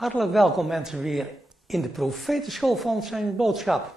Hartelijk welkom mensen weer in de profetenschool van zijn boodschap.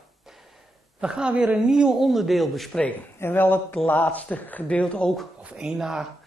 We gaan weer een nieuw onderdeel bespreken. En wel het laatste gedeelte ook, of één na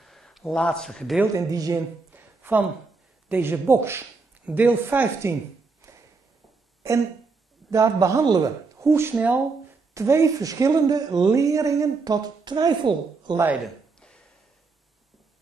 laatste gedeelte in die zin, van deze box. Deel 15. En daar behandelen we hoe snel twee verschillende leringen tot twijfel leiden.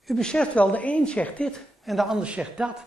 U beseft wel, de een zegt dit en de ander zegt dat.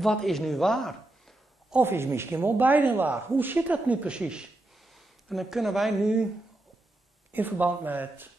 Wat is nu waar? Of is misschien wel beide waar? Hoe zit dat nu precies? En dan kunnen wij nu in verband met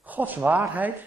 Gods waarheid,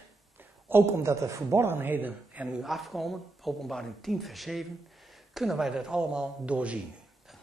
ook omdat de verborgenheden er nu afkomen, openbaring 10 vers 7, kunnen wij dat allemaal doorzien. Daar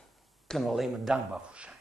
kunnen we alleen maar dankbaar voor zijn.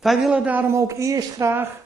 Wij willen daarom ook eerst graag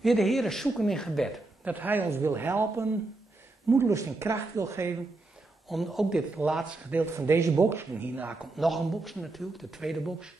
weer de Heer zoeken in gebed. Dat Hij ons wil helpen, moedelust en kracht wil geven om ook dit laatste gedeelte van deze box, en hierna komt nog een box natuurlijk, de tweede box,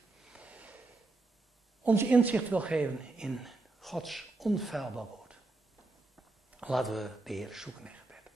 ons inzicht wil geven in Gods onfeilbaar woord. Laten we de Heer zoeken in gebed.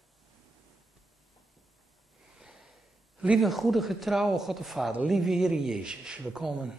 Lieve goede getrouwe God de Vader, lieve Heer Jezus, we komen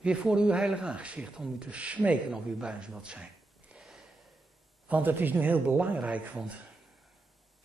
weer voor uw heilige aangezicht om u te smeken of u bij ons wilt zijn. Want het is nu heel belangrijk, want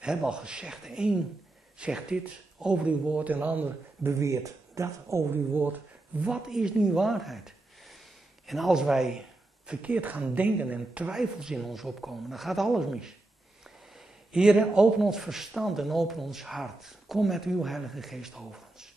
hebben al gezegd, de een zegt dit over uw woord en de ander beweert dat over uw woord. Wat is nu waarheid? En als wij verkeerd gaan denken en twijfels in ons opkomen, dan gaat alles mis. Heren, open ons verstand en open ons hart. Kom met uw Heilige Geest over ons.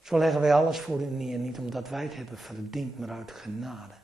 Zo leggen wij alles voor u neer, niet omdat wij het hebben verdiend, maar uit genade.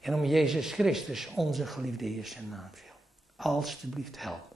En om Jezus Christus, onze geliefde Heer, zijn naam wil. Alsjeblieft, help.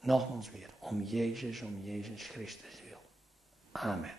Nogmaals weer, om Jezus, om Jezus Christus wil. Amen.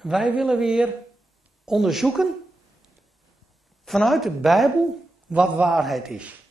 Wij willen weer onderzoeken vanuit de Bijbel wat waarheid is.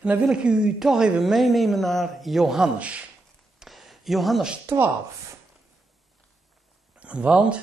En dan wil ik u toch even meenemen naar Johannes. Johannes 12. Want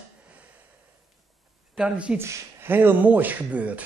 daar is iets heel moois gebeurd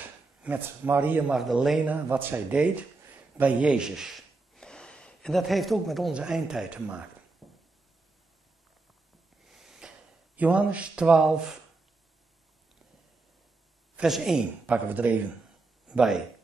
met Maria Magdalena, wat zij deed bij Jezus. En dat heeft ook met onze eindtijd te maken. Johannes 12, vers 1 pakken we er even bij.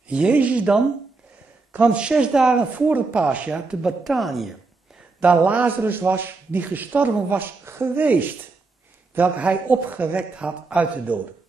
Jezus dan kwam zes dagen voor de paasjaar te Betanië, daar Lazarus was die gestorven was geweest, welke hij opgewekt had uit de doden.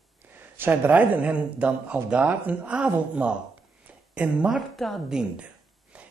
Zij bereidden hem dan al daar een avondmaal. En Martha diende.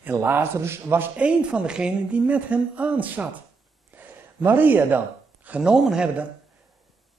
En Lazarus was een van degenen die met hem aanzat. Maria dan, genomen hebben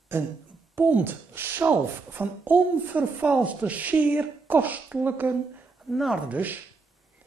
een pond zalf van onvervalste, zeer kostelijke nardus,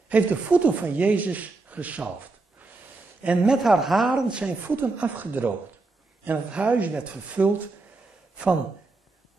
heeft de voeten van Jezus gezalfd. En met haar haren zijn voeten afgedroogd. En het huis werd vervuld van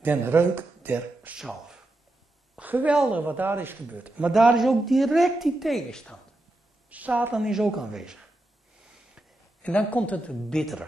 den reuk der zalf. Geweldig wat daar is gebeurd. Maar daar is ook direct die tegenstand. Satan is ook aanwezig. En dan komt het bittere.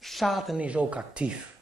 Satan is ook actief.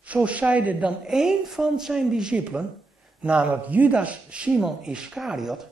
Zo zeide dan een van zijn discipelen, namelijk Judas Simon Iscariot,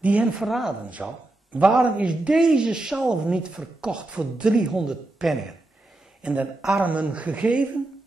die hem verraden zou. Waarom is deze zalf niet verkocht voor 300 penningen en den armen gegeven?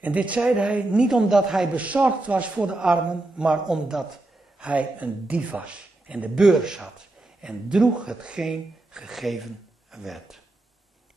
En dit zeide hij niet omdat hij bezorgd was voor de armen, maar omdat hij een dief was en de beurs had en droeg hetgeen gegeven werd.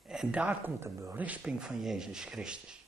En daar komt de berisping van Jezus Christus.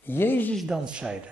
Jezus dan zeide,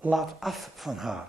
laat af van haar.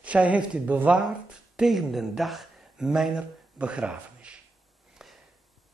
Zij heeft dit bewaard tegen de dag mijner begrafenis.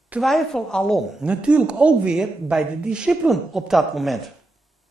Twijfel alom, natuurlijk ook weer bij de discipelen op dat moment.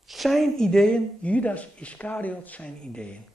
Zijn ideeën, Judas Iscariot zijn ideeën,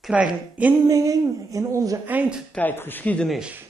krijgen inmenging in onze eindtijdgeschiedenis.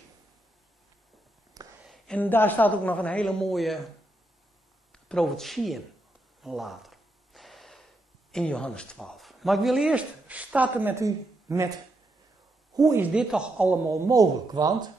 En daar staat ook nog een hele mooie profetie in, later. In Johannes 12. Maar ik wil eerst starten met u met hoe is dit toch allemaal mogelijk? Want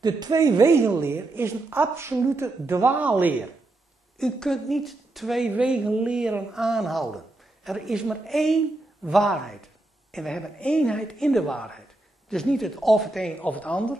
de twee wegenleer is een absolute dwaalleer. U kunt niet twee wegen leren aanhouden. Er is maar één waarheid. En we hebben eenheid in de waarheid. Dus niet het of het een of het ander.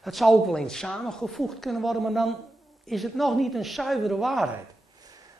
Het zou ook wel eens samengevoegd kunnen worden, maar dan is het nog niet een zuivere waarheid.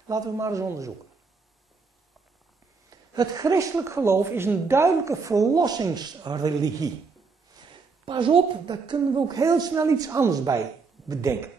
Laten we maar eens onderzoeken. Het christelijk geloof is een duidelijke verlossingsreligie. Pas op, daar kunnen we ook heel snel iets anders bij bedenken.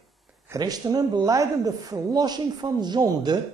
Christenen beleiden de verlossing van zonde,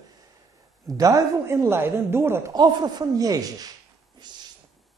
duivel en lijden door het offer van Jezus.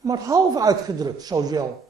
Maar half uitgedrukt, zoals je wel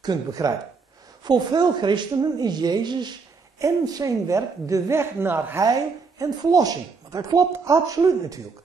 kunt begrijpen. Voor veel christenen is Jezus en zijn werk de weg naar heil en verlossing. Maar dat klopt absoluut natuurlijk.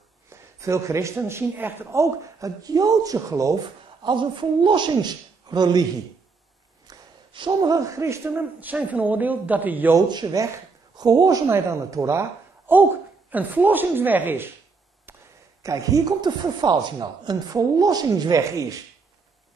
Veel christenen zien echter ook het Joodse geloof als een verlossingsreligie. Sommige christenen zijn van oordeel dat de Joodse weg, gehoorzaamheid aan de Torah, ook een verlossingsweg is. Kijk, hier komt de vervalsing al. Een verlossingsweg is.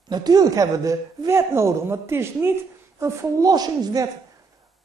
Natuurlijk hebben we de wet nodig, maar het is niet een verlossingswet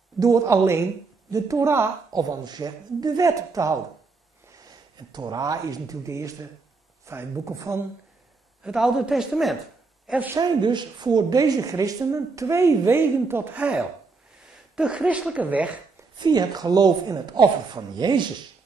door alleen de Torah, of anders gezegd, de wet te houden. En Torah is natuurlijk de eerste vijf boeken van het Oude Testament. Er zijn dus voor deze christenen twee wegen tot heil. De christelijke weg via het geloof in het offer van Jezus.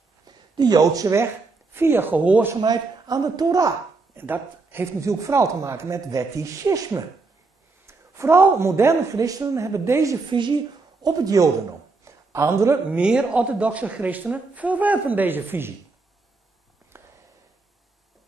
De Joodse weg via gehoorzaamheid aan de Torah. En dat heeft natuurlijk vooral te maken met wetticisme. Vooral moderne christenen hebben deze visie op het Jodendom. Andere, meer orthodoxe christenen verwerpen deze visie.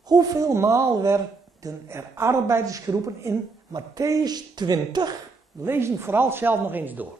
Hoeveel maal werden er arbeiders geroepen in Matthäus 20? Lees hem vooral zelf nog eens door.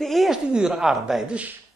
De eerste uren arbeiders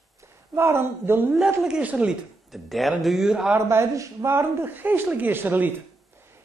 waren de letterlijke Israëlieten. De derde uur arbeiders waren de geestelijke Israëlieten.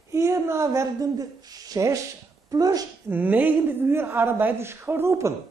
Hierna werden de zes plus negende uur arbeiders geroepen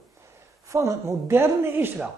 van het moderne Israël.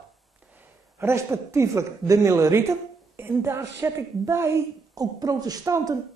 Respectievelijk de Millerieten. En daar zet ik bij ook protestanten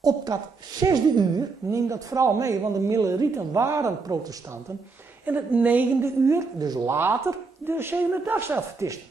op dat zesde uur. Neem dat vooral mee, want de Millerieten waren protestanten. En het negende uur, dus later, de zevende dagsadventisten.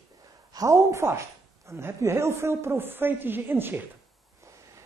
Hou hem vast. Dan heb je heel veel profetische inzichten.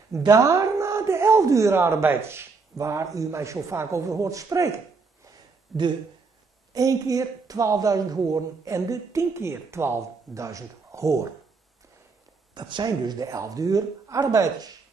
Daarna de elfde uur arbeiders, waar u mij zo vaak over hoort spreken. De 1 keer 12.000 hoorn en de 10 keer 12.000 hoorn. Dat zijn dus de 11 uur arbeiders.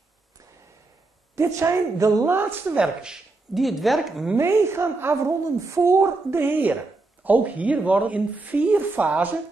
Dit zijn de laatste werkers die het werk mee gaan afronden voor de Heer. Ook hier worden in vier fasen,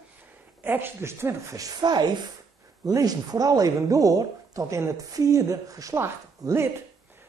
Exodus 20 vers 5, lezen vooral even door, tot in het vierde geslacht, lid,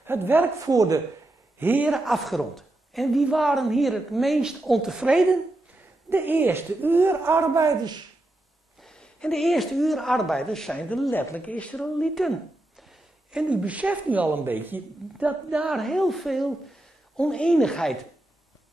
het werk voor de Heer afgerond. En wie waren hier het meest ontevreden? De eerste uurarbeiders. En de eerste uurarbeiders zijn de letterlijke Israëlieten. En u beseft nu al een beetje dat daar heel veel oneenigheid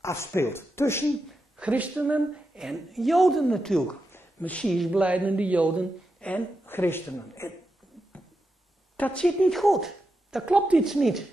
afspeelt. Tussen christenen en joden natuurlijk. Messias blijdende joden en christenen. Dat zit niet goed. Dat klopt iets niet.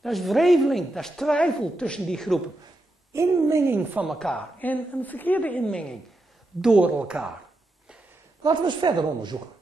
Dat is wreveling, dat is twijfel tussen die groepen. Inmenging van elkaar en een verkeerde inmenging door elkaar. Laten we eens verder onderzoeken.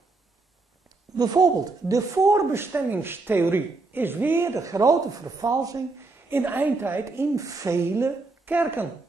Bijvoorbeeld, de voorbestemmingstheorie is weer de grote vervalsing in eindtijd in vele kerken.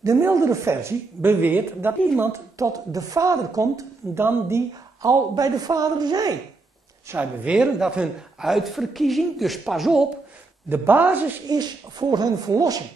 De mildere versie beweert dat iemand tot de Vader komt dan die al bij de Vader zei. Zij beweren dat hun uitverkiezing, dus pas op, de basis is voor hun verlossing.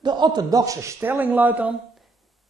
De orthodoxe stelling luidt dan,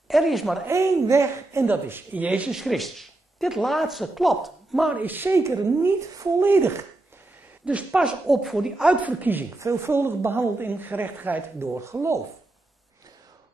er is maar één weg en dat is Jezus Christus. Dit laatste klopt, maar is zeker niet volledig. Dus pas op voor die uitverkiezing, veelvuldig behandeld in gerechtigheid door geloof.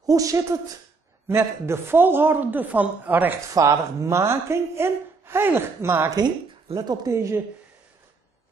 Hoe zit het met de volgorde van rechtvaardigmaking en heiligmaking? Let op deze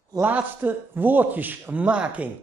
laatste woordjesmaking.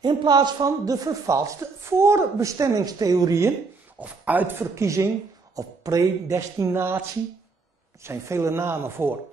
In plaats van de vervalste voorbestemmingstheorieën, of uitverkiezing, of predestinatie. Er zijn vele namen voor.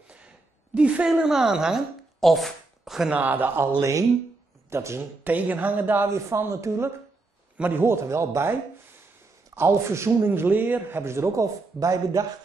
Die velen aanhangen, of genade alleen. Dat is een tegenhanger daar weer van natuurlijk. Maar die hoort er wel bij. Alverzoeningsleer hebben ze er ook al bij bedacht.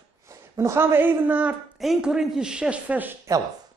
Maar dan gaan we even naar 1 Corinthians 6 vers 11.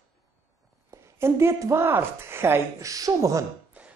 En dit waart gij sommigen.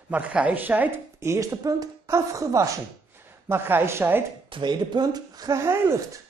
Maar gij zijt, eerste punt, afgewassen. Maar gij zijt, tweede punt, geheiligd.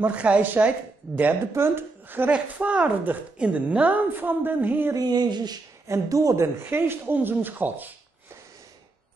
Maar gij zijt, derde punt, gerechtvaardigd in de naam van den Heer Jezus en door den geest onze Gods.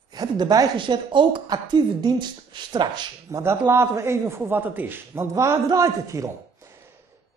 Heb ik erbij gezet, ook actieve dienst straks. Maar dat laten we even voor wat het is. Want waar draait het hier om?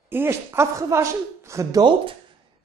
Eerst afgewassen, gedoopt,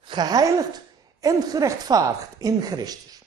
geheiligd en gerechtvaardigd in Christus.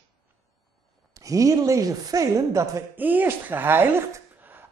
Hier lezen velen dat we eerst geheiligd,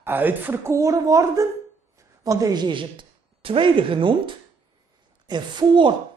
uitverkoren worden, want deze is het tweede genoemd. En voor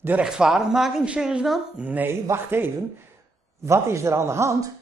de rechtvaardigmaking zeggen ze dan? Nee, wacht even. Wat is er aan de hand?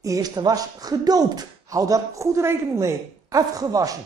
Eerste was gedoopt. Hou daar goed rekening mee. Afgewassen.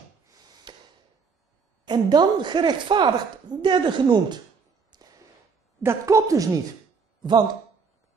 En dan gerechtvaardigd, derde genoemd. Dat klopt dus niet. Want,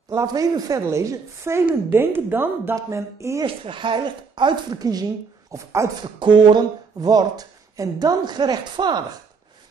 laten we even verder lezen. Velen denken dan dat men eerst geheiligd uit verkiezing of uitverkoren wordt en dan gerechtvaardigd.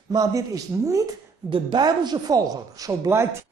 Maar dit is niet de Bijbelse volgorde. Zo blijkt,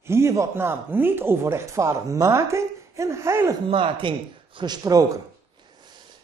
hier wordt namelijk niet over rechtvaardigmaking en heiligmaking gesproken.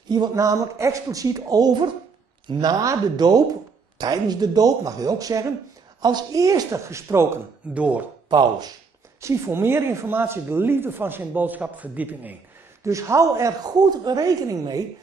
Hier wordt namelijk expliciet over na de doop, tijdens de doop mag u ook zeggen, als eerste gesproken door Paulus. Zie voor meer informatie de liefde van zijn boodschap verdieping 1. Dus hou er goed rekening mee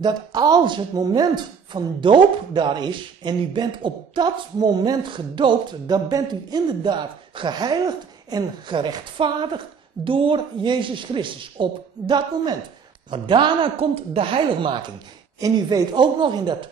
dat als het moment van doop daar is en u bent op dat moment gedoopt, dan bent u inderdaad geheiligd en gerechtvaardigd door Jezus Christus op dat moment. Maar daarna komt de heiligmaking. En u weet ook nog in dat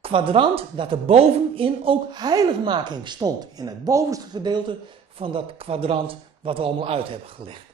kwadrant dat er bovenin ook heiligmaking stond. In het bovenste gedeelte van dat kwadrant wat we allemaal uit hebben gelegd.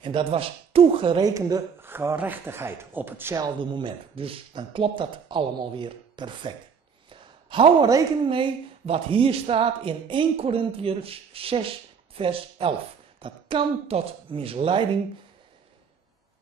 En dat was toegerekende gerechtigheid op hetzelfde moment. Dus dan klopt dat allemaal weer perfect. Hou er rekening mee wat hier staat in 1 Corinthians 6, vers 11. Dat kan tot misleiding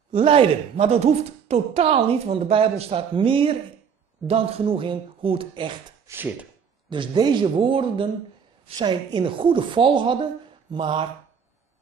leiden. Maar dat hoeft totaal niet, want de Bijbel staat meer dan genoeg in hoe het echt zit. Dus deze woorden zijn in een goede volgorde, maar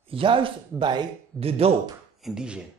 juist bij de doop in die zin.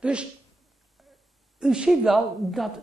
Dus u ziet wel dat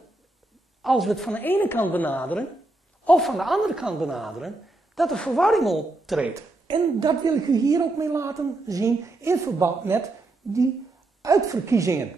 als we het van de ene kant benaderen, of van de andere kant benaderen, dat er verwarring optreedt. En dat wil ik u hier ook mee laten zien in verband met die uitverkiezingen.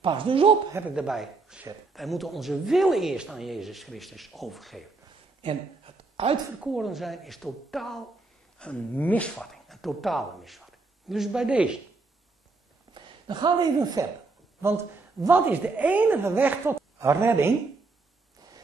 Pas dus op, heb ik erbij gezet. Wij moeten onze wil eerst aan Jezus Christus overgeven. En het uitverkoren zijn is totaal een misvatting. Een totale misvatting. Dus bij deze. Dan gaan we even verder. Want wat is de enige weg tot redding?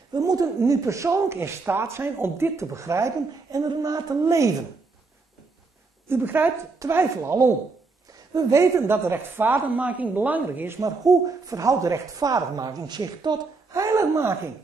We moeten nu persoonlijk in staat zijn om dit te begrijpen en ernaar te leven. U begrijpt, twijfel al om. We weten dat rechtvaardigmaking belangrijk is, maar hoe verhoudt rechtvaardigmaking zich tot heiligmaking?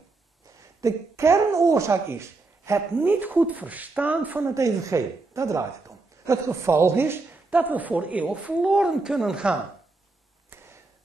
De kernoorzaak is het niet goed verstaan van het evangelie. Daar draait het om. Het gevolg is dat we voor eeuwig verloren kunnen gaan.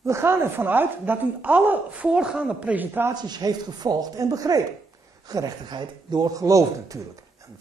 We gaan ervan uit dat u alle voorgaande presentaties heeft gevolgd en begrepen. Gerechtigheid door geloof natuurlijk. En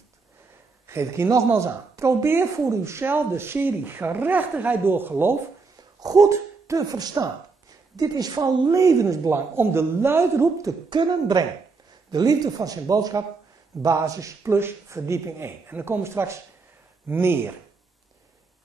geef ik hier nogmaals aan. Probeer voor uzelf de serie Gerechtigheid door geloof goed te verstaan. Dit is van levensbelang om de luidroep te kunnen brengen. De liefde van zijn boodschap, basis plus verdieping 1. En dan komen straks meer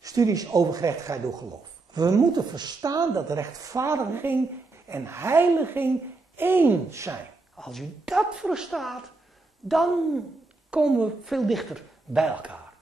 studies over gerechtigheid door geloof. We moeten verstaan dat rechtvaardiging en heiliging één zijn. Als u dat verstaat, dan komen we veel dichter bij elkaar.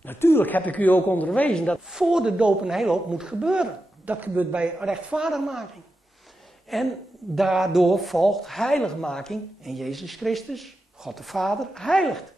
Natuurlijk heb ik u ook onderwezen dat voor de doop een hele hoop moet gebeuren. Dat gebeurt bij rechtvaardigmaking. En daardoor volgt heiligmaking en Jezus Christus, God de Vader, heiligt.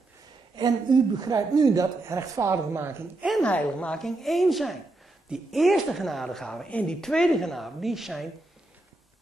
En u begrijpt nu dat rechtvaardigmaking en heiligmaking één zijn. Die eerste genadegave en die tweede genade, die zijn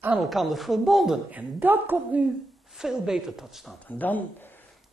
aan elkaar verbonden. En dat komt nu veel beter tot stand. En dan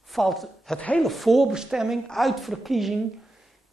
valt het hele voorbestemming, uitverkiezing,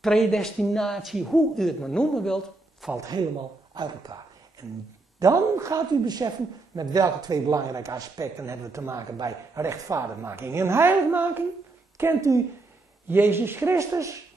predestinatie, hoe u het maar noemen wilt, valt helemaal uit elkaar. En dan gaat u beseffen met welke twee belangrijke aspecten hebben we te maken bij rechtvaardigmaking en heiligmaking. Kent u Jezus Christus?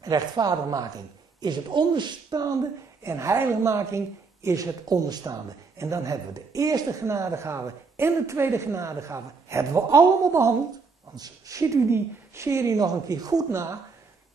Rechtvaardigmaking is het onderstaande en heiligmaking is het onderstaande. En dan hebben we de eerste genadegave en de tweede genadegave. Hebben we allemaal behandeld. Want ziet u die serie nog een keer goed na.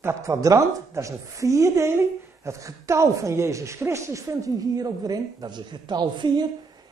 Dat kwadrant, dat is een vierdeling. Het getal van Jezus Christus vindt u hier ook weer in. Dat is het getal 4.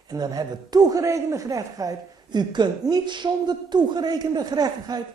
En dan hebben we toegerekende gerechtigheid. U kunt niet zonder toegerekende gerechtigheid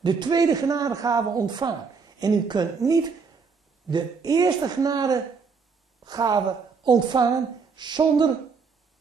de tweede genadegave ontvangen. En u kunt niet de eerste genadegave ontvangen zonder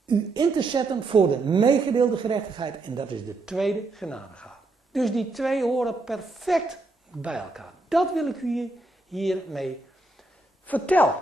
u in te zetten voor de meegedeelde gerechtigheid. En dat is de tweede genadegave. Dus die twee horen perfect bij elkaar. Dat wil ik u hiermee vertellen.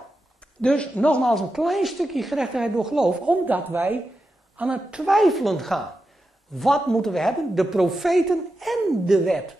Dus nogmaals een klein stukje gerechtigheid door geloof, omdat wij aan het twijfelen gaan. Wat moeten we hebben? De profeten en de wet.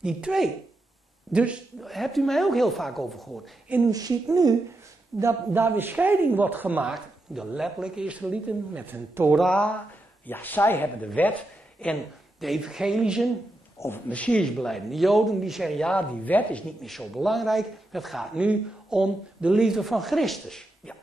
Die twee. Dus hebt u mij ook heel vaak over gehoord. En u ziet nu dat daar weer scheiding wordt gemaakt. De letterlijke Israëlieten met hun Torah. Ja, zij hebben de wet. En de evangelischen, of messiasbeleidende joden, die zeggen ja, die wet is niet meer zo belangrijk. Het gaat nu om de liefde van Christus. Ja,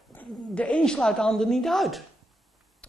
de een sluit de ander niet uit.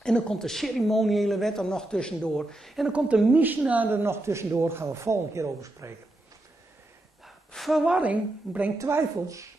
En dan komt de ceremoniële wet er nog tussendoor. En dan komt de Mishnah er nog tussendoor. Daar gaan we volgende keer over spreken. Verwarring brengt twijfels.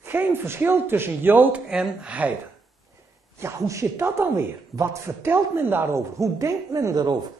Geen verschil tussen Jood en Heiden. Ja, hoe zit dat dan weer? Wat vertelt men daarover? Hoe denkt men daarover?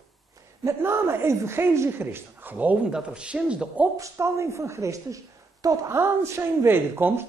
Met name evangelische christenen geloven dat er sinds de opstanding van Christus tot aan zijn wederkomst,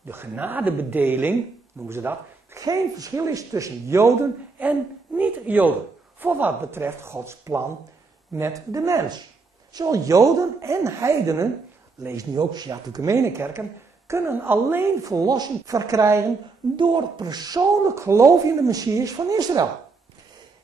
de genadebedeling noemen ze dat, geen verschil is tussen Joden en niet-Joden. Voor wat betreft Gods plan met de mens. Zowel Joden en heidenen, lees nu ook Sjatukumene kerken, kunnen alleen verlossing verkrijgen door persoonlijk geloof in de Messias van Israël.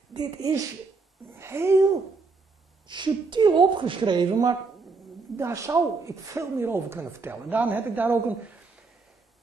Dit is heel subtiel opgeschreven, maar daar zou ik veel meer over kunnen vertellen. Daarom heb ik daar ook een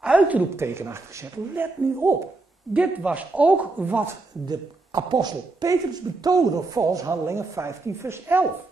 uitroepteken achter gezet. Let nu op. Dit was ook wat de apostel Petrus betoogde volgens Handelingen 15 vers 11.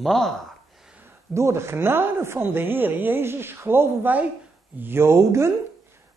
Maar door de genade van de Heer Jezus geloven wij Joden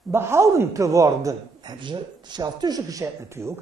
behouden te worden. hebben ze zelf tussen gezet natuurlijk.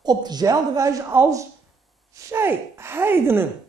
Op dezelfde wijze als zij, heidenen.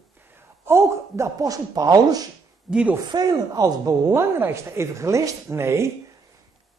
Ook de apostel Paulus, die door velen als belangrijkste evangelist, nee,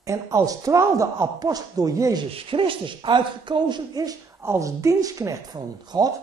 en als twaalfde apostel door Jezus Christus uitgekozen is als dienstknecht van God.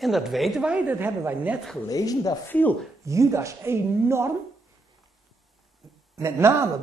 En dat weten wij, dat hebben wij net gelezen, daar viel Judas enorm. Met name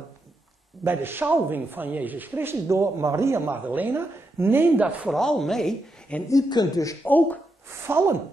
bij de salving van Jezus Christus door Maria Magdalena. Neem dat vooral mee en u kunt dus ook vallen.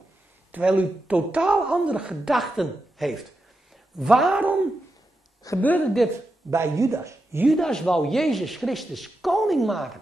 Terwijl u totaal andere gedachten heeft. Waarom gebeurde dit bij Judas? Judas wou Jezus Christus koning maken.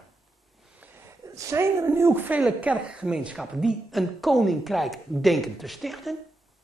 Zijn er nu ook vele kerkgemeenschappen die een koninkrijk denken te stichten?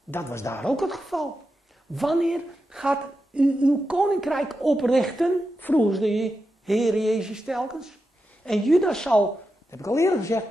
Dat was daar ook het geval. Wanneer gaat u uw koninkrijk oprichten? Vroeg de Heer Jezus telkens. En Judas zal, dat heb ik al eerder gezegd,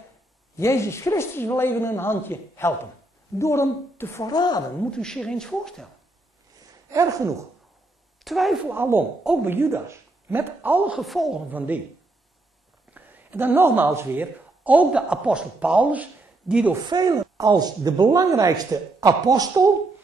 Jezus Christus wil even een handje helpen. Door hem te verraden, moet u zich eens voorstellen. Erg genoeg. Twijfel alom, ook bij Judas. Met alle gevolgen van die. En dan nogmaals weer, ook de apostel Paulus, die door velen als de belangrijkste apostel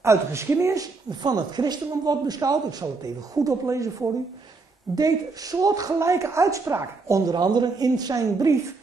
uit de geschiedenis van het christendom wordt beschouwd, ik zal het even goed oplezen voor u, deed soortgelijke uitspraken. Onder andere in zijn brief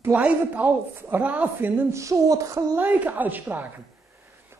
blijf het al raar vinden, soortgelijke uitspraken.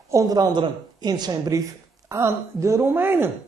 Onder andere in zijn brief aan de Romeinen.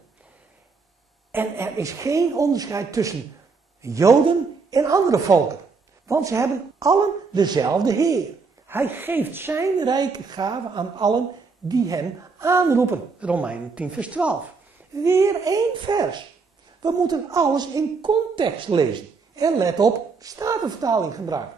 En er is geen onderscheid tussen Joden en andere volken. Want ze hebben allen dezelfde Heer. Hij geeft zijn rijke gaven aan allen die hem aanroepen. Romeinen 10 vers 12. Weer één vers. We moeten alles in context lezen. En let op, statenvertaling gebruiken.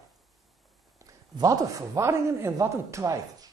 Wat een verwarringen en wat een twijfels.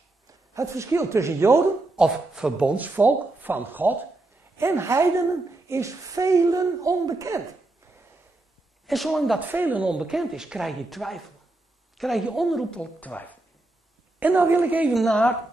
Het verschil tussen Joden of verbondsvolk van God en heidenen is velen onbekend. En zolang dat velen onbekend is, krijg je twijfel. Krijg je onderroep tot twijfel. En dan wil ik even naar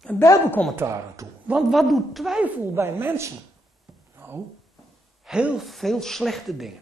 een bijbelcommentaar toe. Want wat doet twijfel bij mensen? Nou, heel veel slechte dingen.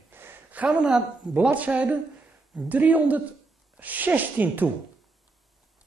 Gaan we naar bladzijde 316 toe.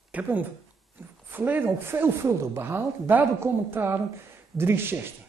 Ik heb hem verleden ook veelvuldig behaald. Bijbelcommentaren 316.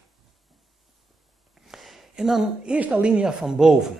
En dan eerst alinea van boven.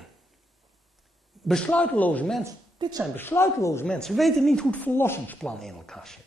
Besluiteloze mensen. Dit zijn besluiteloze mensen. Ze weten niet hoe het verlossingsplan in elkaar zit.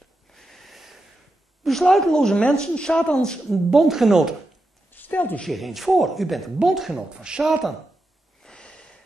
Besluiteloze mensen, Satans bondgenoten. Stelt u zich eens voor, u bent een bondgenoot van Satan.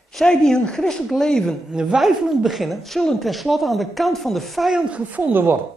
Zij die hun christelijk leven wijfelend beginnen, zullen tenslotte aan de kant van de vijand gevonden worden.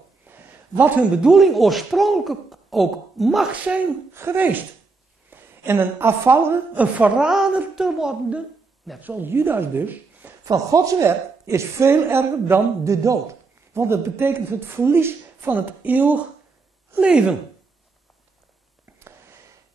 Wat hun bedoeling oorspronkelijk ook mag zijn geweest. En een afvallige, een verrader te worden, net zoals Judas dus, van Gods werk is veel erger dan de dood. Want het betekent het verlies van het eeuwig leven.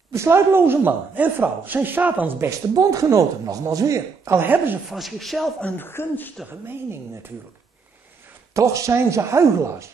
Besluitloze man en vrouw zijn Satans beste bondgenoten, nogmaals weer. Al hebben ze van zichzelf een gunstige mening natuurlijk. Toch zijn ze huigelaars.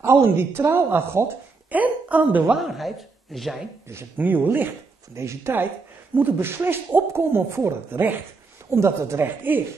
Allen die trouw aan God en aan de waarheid zijn, dus het nieuwe licht van deze tijd, moeten beslist opkomen voor het recht, omdat het recht is.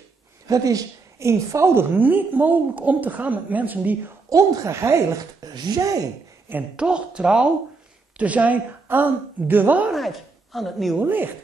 Het is eenvoudig niet mogelijk om te gaan met mensen die ongeheiligd zijn en toch trouw te zijn aan de waarheid, aan het nieuwe licht.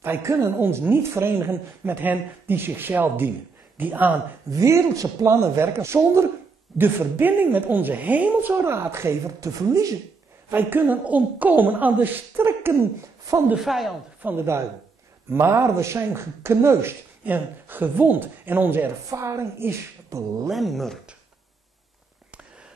Wij kunnen ons niet verenigen met hen die zichzelf dienen, die aan wereldse plannen werken zonder de verbinding met onze hemelse raadgever te verliezen. Wij kunnen ontkomen aan de strikken van de vijand, van de duivel. Maar we zijn gekneusd en gewond en onze ervaring is belemmerd.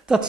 Dat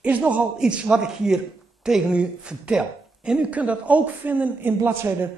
is nogal iets wat ik hier tegen u vertel. En u kunt dat ook vinden in bladzijde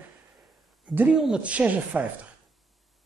356.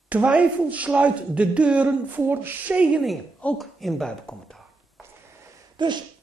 Twijfel sluit de deuren voor zegeningen, ook in Bijbelcommentaar. Dus,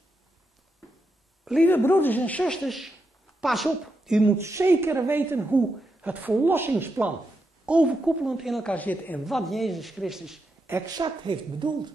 lieve broeders en zusters, pas op. U moet zeker weten hoe het verlossingsplan overkoepelend in elkaar zit en wat Jezus Christus exact heeft bedoeld.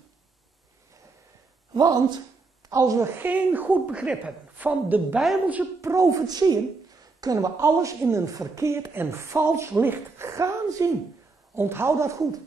Want als we geen goed begrip hebben van de Bijbelse profetieën, kunnen we alles in een verkeerd en vals licht gaan zien. Onthoud dat goed.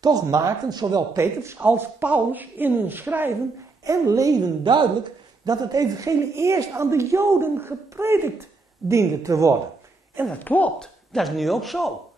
Toch maakten zowel Petrus als Paulus in hun schrijven en leven duidelijk dat het evangelie eerst aan de Joden gepredikt diende te worden. En dat klopt, dat is nu ook zo.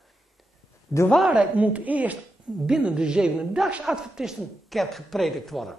De waarheid moet eerst binnen de zevende Adventistenkerk gepredikt worden.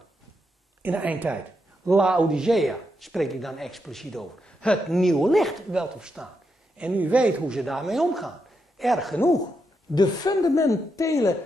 In de eindtijd. Laodicea spreek ik dan expliciet over. Het nieuwe licht wel te verstaan. En u weet hoe ze daarmee omgaan. Erg genoeg. De fundamentele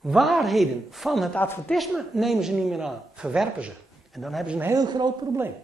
waarheden van het adventisme nemen ze niet meer aan. Verwerpen ze. En dan hebben ze een heel groot probleem.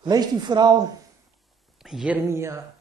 Lees die vooral Jeremia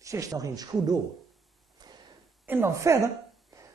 6 nog eens goed door. En dan verder.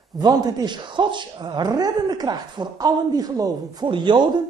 Want het is Gods reddende kracht voor allen die geloven. Voor de Joden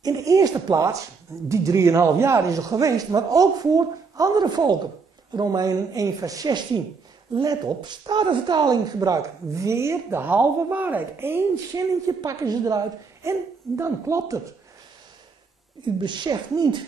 in de eerste plaats, die 3,5 jaar is er geweest, maar ook voor andere volken. Romeinen 1 vers 16. Let op, vertaling gebruiken. Weer de halve waarheid. Eén zinnetje pakken ze eruit en dan klopt het. U beseft niet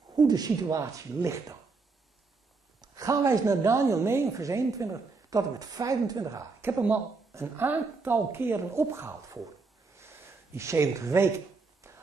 hoe de situatie ligt dan. Gaan wij eens naar Daniel 9 vers 21 tot en met 25 jaar. Ik heb hem al een aantal keren opgehaald voor. Die 70 weken.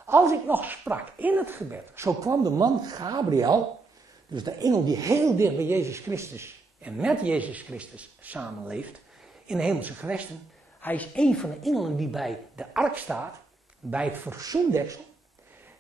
Als ik nog sprak in het gebed, zo kwam de man Gabriel, dus de engel die heel dicht bij Jezus Christus en met Jezus Christus samenleeft, in de hemelse gewesten. Hij is een van de engelen die bij de ark staat, bij het verzoendeksel,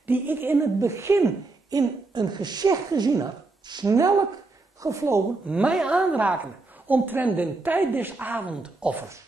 die ik in het begin in een gezicht gezien had, snellijk gevlogen, mij aanrakende, omtrent de tijd des avondoffers.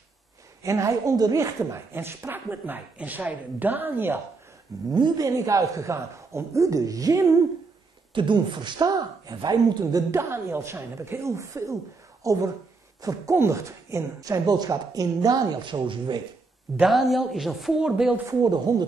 En hij onderrichtte mij en sprak met mij en zeide, Daniel, nu ben ik uitgegaan om u de zin te doen verstaan. En wij moeten de Daniel zijn. Daar heb ik heel veel over verkondigd in zijn boodschap in Daniel, zoals u weet. Daniel is een voorbeeld voor de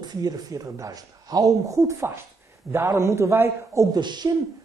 144.000. Hou hem goed vast. Daarom moeten wij ook de zin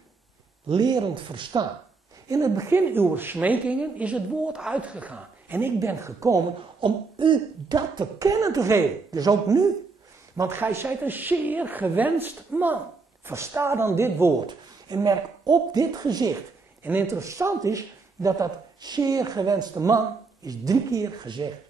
lerend verstaan. In het begin uw smekingen is het woord uitgegaan. En ik ben gekomen om u dat te kennen te geven. Dus ook nu. Want gij zijt een zeer gewenst man. Versta dan dit woord. En merk op dit gezicht. En interessant is dat dat zeer gewenste man is drie keer gezegd.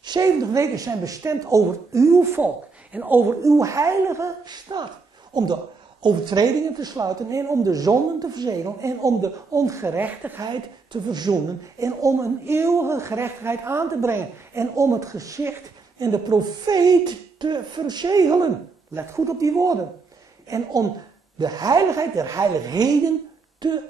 70 weken zijn bestemd over uw volk en over uw heilige stad. Om de overtredingen te sluiten en om de zonden te verzegelen en om de ongerechtigheid te verzoenen en om een eeuwige gerechtigheid aan te brengen en om het gezicht en de profeet te verzegelen. Let goed op die woorden. En om de heiligheid der heiligheden te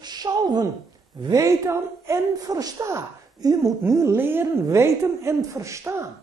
salven. Weet dan en versta. U moet nu leren weten en verstaan.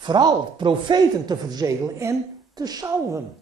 Vooral profeten te verzegelen en te salven.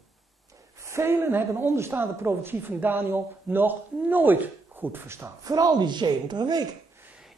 Velen hebben onderstaande profetie van Daniel nog nooit goed verstaan. Vooral die 70 weken.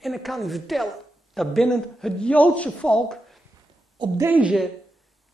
En ik kan u vertellen dat binnen het Joodse volk op deze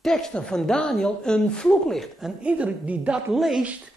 teksten van Daniel een vloek ligt. En ieder die dat leest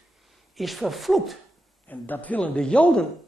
is vervloekt. En dat willen de Joden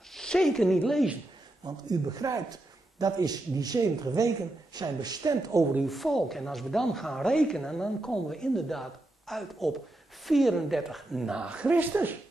zeker niet lezen. Want u begrijpt, dat is, die 70 weken zijn bestemd over uw volk. En als we dan gaan rekenen, dan komen we inderdaad uit op 34 na Christus.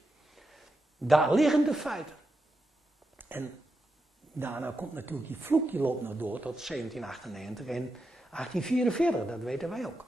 Daar liggen de feiten. En daarna komt natuurlijk die vloek, die loopt nog door tot 1798 en 1844, dat weten wij ook.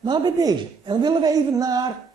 Maar bij deze, en willen we even naar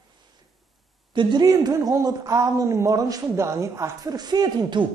de 2300 avonden en morgens van Daniel 8 vers 14 toe.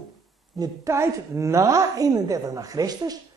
De tijd na 31 na Christus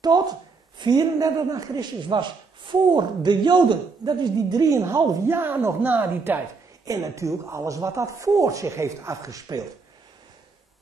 tot 34 na Christus was voor de Joden. Dat is die 3,5 jaar nog na die tijd. En natuurlijk alles wat dat voor zich heeft afgespeeld.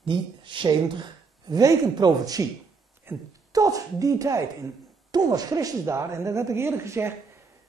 Die 70 weken profetie. En tot die tijd, en toen was Christus daar, en dat heb ik eerder gezegd,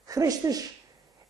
Christus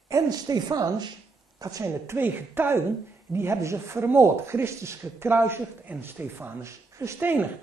en Stefanus, dat zijn de twee getuigen, die hebben ze vermoord. Christus gekruisigd en Stefanus gestenigd.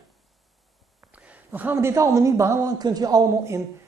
Dan gaan we dit allemaal niet behandelen, kunt u allemaal in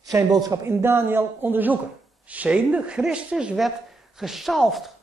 zijn boodschap in Daniel onderzoeken. Zevende, Christus werd gesalfd,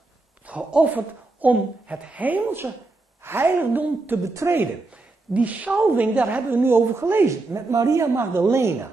geofferd om het hemelse heiligdom te betreden. Die salving, daar hebben we nu over gelezen, met Maria Magdalena.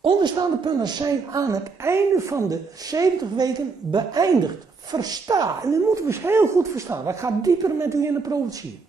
Onderstaande punten zijn aan het einde van de 70 weken beëindigd. Versta, en dit moeten we eens heel goed verstaan. Ik ga dieper met u in de profetie.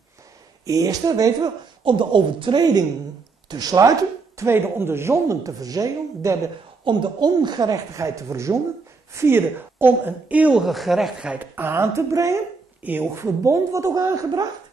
Eerste, weten we, om de overtreding te sluiten. Tweede, om de zonden te verzegelen. Derde, om de ongerechtigheid te verzoenen. Vierde, om een eeuwige gerechtigheid aan te brengen. Eeuwig verbond wordt ook aangebracht.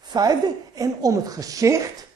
Vijfde, en om het gezicht,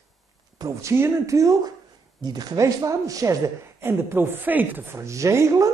profetieën natuurlijk, die er geweest waren. Zesde, en de profeet te verzegelen.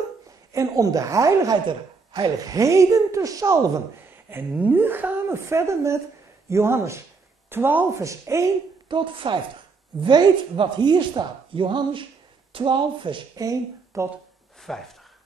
En om de heiligheid der heiligheden te salven. En nu gaan we verder met Johannes 12, vers 1 tot 50. Weet wat hier staat. Johannes 12, vers 1 tot 50.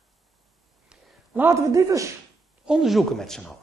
Laten we dit eens onderzoeken met z'n allen.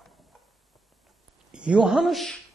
Johannes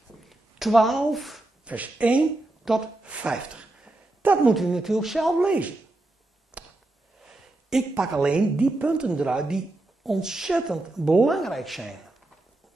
12, vers 1 tot 50. Dat moet u natuurlijk zelf lezen. Ik pak alleen die punten eruit die ontzettend belangrijk zijn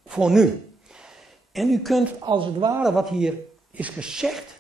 voor nu. En u kunt als het ware wat hier is gezegd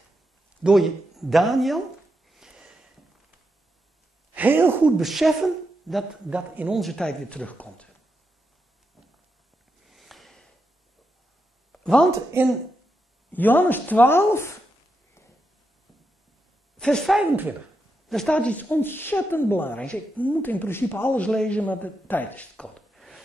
door Daniel heel goed beseffen dat dat in onze tijd weer terugkomt. Want in Johannes 12, vers 25, daar staat iets ontzettend belangrijks. Ik moet in principe alles lezen, maar de tijd is te kort.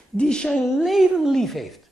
Die zijn leven lief heeft.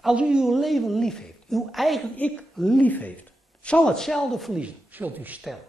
Als u uw leven lief heeft, uw eigen ik lief heeft, zal hetzelfde verliezen, zult u stellen.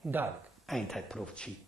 Duidelijk, eindtijdprofetie.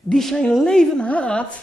Die zijn leven haat,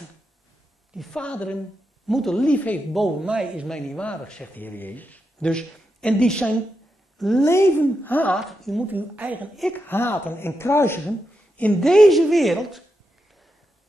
die vaderen moeten lief heeft boven mij, is mij niet waardig, zegt de Heer Jezus. Dus, en die zijn leven haat, u moet uw eigen ik haten en kruisigen, in deze wereld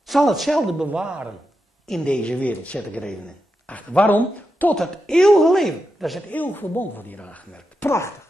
zal hetzelfde bewaren. In deze wereld zet ik er even in. Waarom? Tot het eeuwige leven. Dat is het eeuwige verbond wordt hier aangemerkt. Prachtig.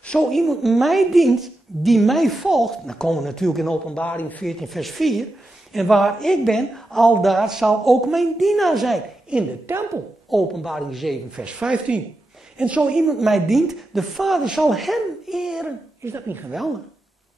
Zo iemand mij dient, die mij volgt, dan komen we natuurlijk in openbaring 14 vers 4. En waar ik ben, al daar zal ook mijn dienaar zijn. In de tempel, openbaring 7 vers 15. En zo iemand mij dient, de Vader zal hem eren. Is dat niet geweldig?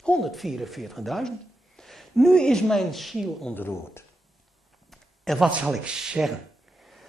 144.000. Nu is mijn ziel ontroerd. En wat zal ik zeggen?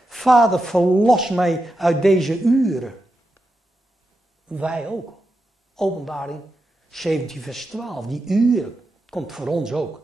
Vader, verlos mij uit deze uren. Wij ook. Openbaring 17, vers 12. Die uren komt voor ons ook.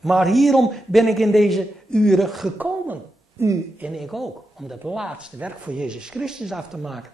Maar hierom ben ik in deze uren gekomen. U en ik ook. Om dat laatste werk voor Jezus Christus af te maken.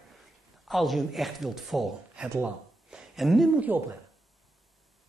Als u hem echt wilt volgen, het lam. En nu moet je opletten.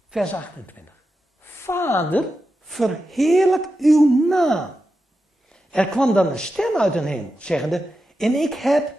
Vers 28. Vader, verheerlijk uw naam. Er kwam dan een stem uit een hemel, zeggende, en ik heb,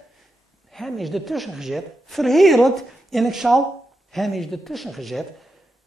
hem is ertussen gezet, verheerlijkt, en ik zal, hem is ertussen gezet,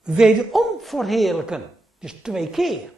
wederom verheerlijken. Dus twee keer.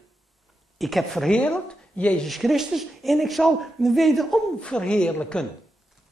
Ik heb verheerlijkt, Jezus Christus, en ik zal wederom verheerlijken.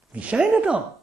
Wie zijn er dan?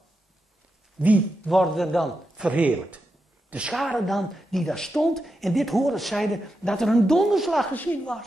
Wie worden dan verheerlijkt? De scharen dan die daar stond en dit horen zeiden dat er een donderslag gezien was.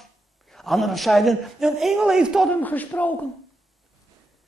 Anderen zeiden, een engel heeft tot hem gesproken.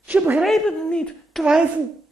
Ze begrepen het niet, twijfel.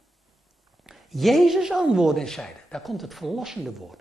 Jezus antwoordde en zeide, daar komt het verlossende woord.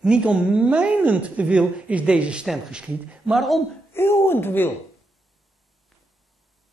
Niet om mijnend wil is deze stem geschied, maar om uwend wil.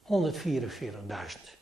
144.000.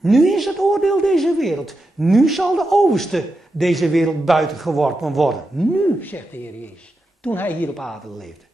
Nu is het oordeel deze wereld. Nu zal de overste deze wereld buiten geworpen worden. Nu, zegt de Heer Jezus, toen hij hier op aarde leefde.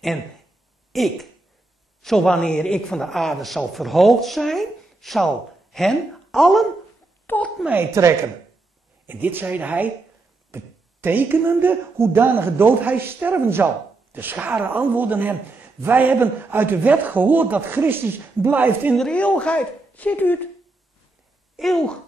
En ik, zo wanneer ik van de aarde zal verhoogd zijn, zal hen allen tot mij trekken. En dit zeide hij, betekenende hoedanige dood hij sterven zal. De scharen antwoorden hem, wij hebben uit de wet gehoord dat Christus blijft in de eeuwigheid. Ziet u het? Eeuwig.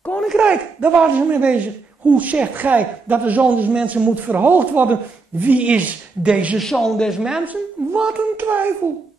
Koninkrijk, daar waren ze mee bezig. Hoe zegt gij dat de zoon des mensen moet verhoogd worden? Wie is deze zoon des mensen? Wat een twijfel.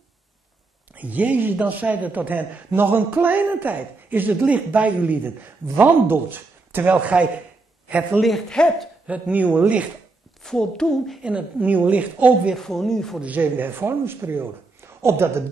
Jezus dan zeide tot hen, nog een kleine tijd is het licht bij u lieden. Wandelt, terwijl gij het licht hebt, het nieuwe licht voor toen en het nieuwe licht ook weer voor nu, voor de zevende hervormingsperiode. Opdat de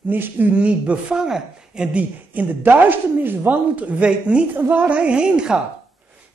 duisternis u niet bevangen en die in de duisternis wandelt, weet niet waar hij heen gaat.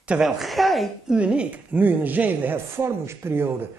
Terwijl gij, u en ik, nu in de zevende hervormingsperiode,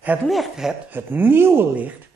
het licht hebt, het nieuwe licht,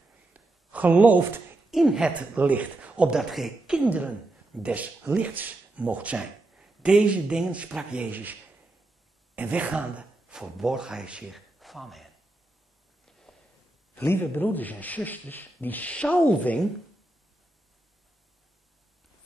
gelooft in het licht, opdat gij kinderen des lichts mocht zijn. Deze dingen sprak Jezus en weggaande verborg hij zich van hen. Lieve broeders en zusters, die salving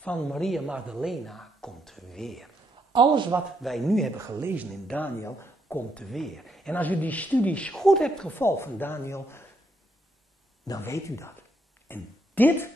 van Maria Magdalena komt weer. Alles wat wij nu hebben gelezen in Daniel komt weer. En als u die studies goed hebt gevolgd van Daniel, dan weet u dat. En dit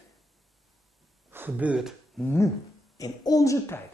gebeurt nu, in onze tijd.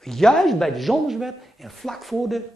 Juist bij de zonneswet en vlak voor de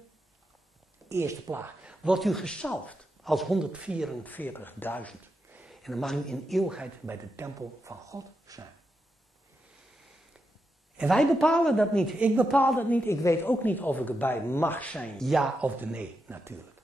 eerste plaag. Wordt u gezalfd als 144.000. En dan mag u in eeuwigheid bij de tempel van God zijn. En wij bepalen dat niet. Ik bepaal dat niet. Ik weet ook niet of ik erbij mag zijn. Ja of nee, natuurlijk.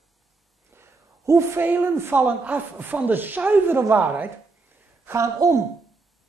Hoeveel vallen af van de zuivere waarheid, gaan om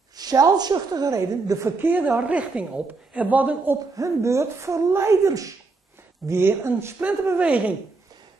zelfzuchtige reden de verkeerde richting op en worden op hun beurt verleiders. Weer een splinterbeweging.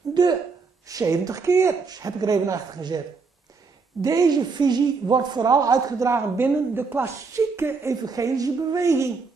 De 70 keer heb ik er even achter gezet. Deze visie wordt vooral uitgedragen binnen de klassieke evangelische beweging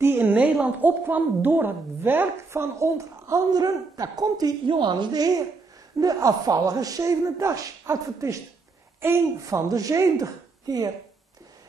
die in Nederland opkwam door het werk van onder andere, daar komt die Johannes de Heer, de afvallige zevende dag adventist. Eén van de zeventig keer.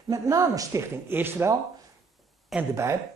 Met name Stichting Israël en de Bijbel.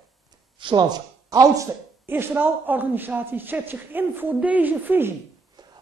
Slans oudste Israël-organisatie zet zich in voor deze visie.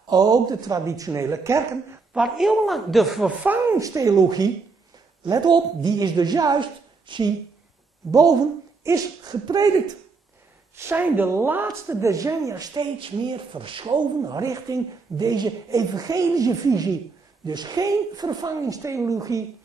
Ook de traditionele kerken, waar eeuwenlang de vervangingstheologie, let op, die is dus juist, zie boven is gepredikt, zijn de laatste decennia steeds meer verschoven richting deze evangelische visie. Dus geen vervangingstheologie.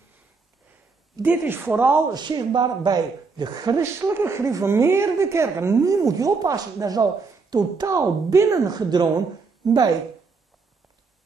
Dit is vooral zichtbaar bij de christelijke gereformeerde kerken. Nu moet je oppassen, dat is al totaal binnengedrongen bij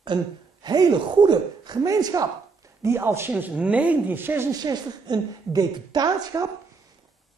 een hele goede gemeenschap. Die al sinds 1966 een deputaatschap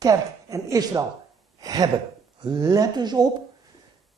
kerk en Israël hebben. Let eens op,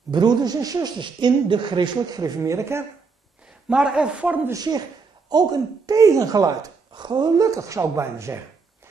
broeders en zusters, in de christelijk gereformeerde kerk. Maar er vormde zich ook een tegengeluid. Gelukkig zou ik bijna zeggen.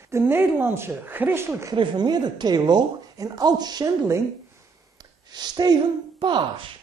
de Nederlandse christelijk gereformeerde theoloog en oud-zendeling Steven Paas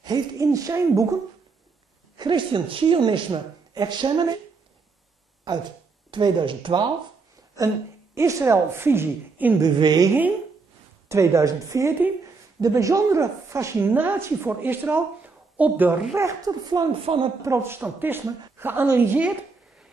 heeft in zijn boeken Christian Zionisme Examine uit 2012, een Israël-visie in beweging 2014, de bijzondere fascinatie voor Israël op de rechterflank van het protestantisme geanalyseerd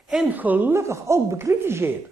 en gelukkig ook bekritiseerd.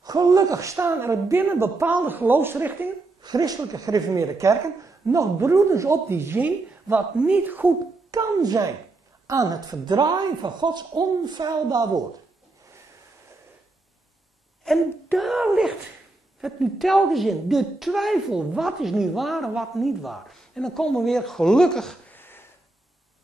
Gelukkig staan er binnen bepaalde geloofsrichtingen, christelijke gereformeerde kerken, nog broeders op die zien wat niet goed kan zijn aan het verdraaien van Gods onfeilbaar woord. En daar ligt het nu telkens in. De twijfel, wat is nu waar en wat niet waar. En dan komen we weer gelukkig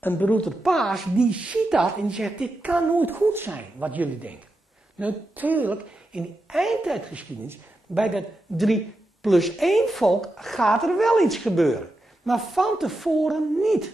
een broeder Paas, die ziet dat en die zegt, dit kan nooit goed zijn, wat jullie denken. Natuurlijk, in die eindtijdgeschiedenis, bij dat 3 plus 1 volk, gaat er wel iets gebeuren. Maar van tevoren niet.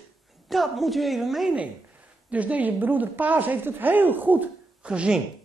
Dat moet u even meenemen. Dus deze broeder Paas heeft het heel goed gezien.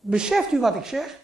Beseft u wat ik zeg?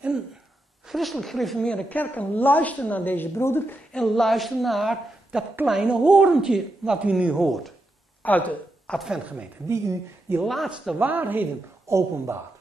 En christelijk gereformeerde kerken luisteren naar deze broeder en luisteren naar dat kleine horentje wat u nu hoort uit de adventgemeente. Die u die laatste waarheden openbaart.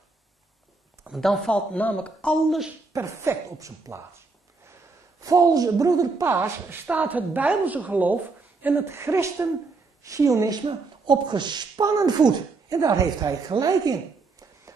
Dan valt namelijk alles perfect op zijn plaats. Volgens broeder Paas staat het Bijbelse geloof en het christen-sionisme op gespannen voet. En daar heeft hij gelijk in.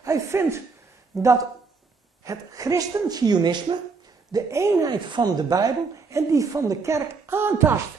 Hij vindt dat het christen-sionisme de eenheid van de Bijbel en die van de kerk aantast.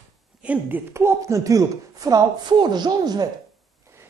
En dit klopt natuurlijk, vooral voor de zonswet.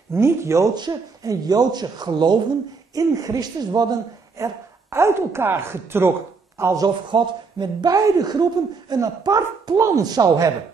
Niet-Joodse en Joodse gelovigen in Christus worden er uit elkaar getrokken. Alsof God met beide groepen een apart plan zou hebben.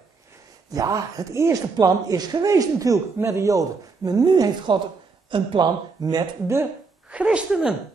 Ja, het eerste plan is geweest natuurlijk met de Joden. Maar nu heeft God een plan met de christenen.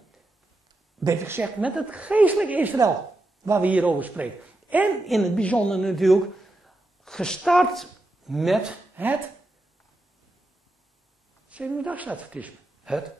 Beter gezegd, met het geestelijk Israël, waar we hier over spreken. En in het bijzonder natuurlijk gestart met het zevendagsadventisme. Het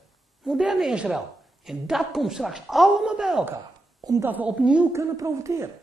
moderne Israël. En dat komt straks allemaal bij elkaar. Omdat we opnieuw kunnen profiteren.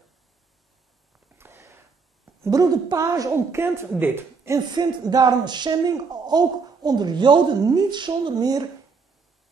Broeder Paas ontkent dit. En vindt daarom zending ook onder Joden niet zonder meer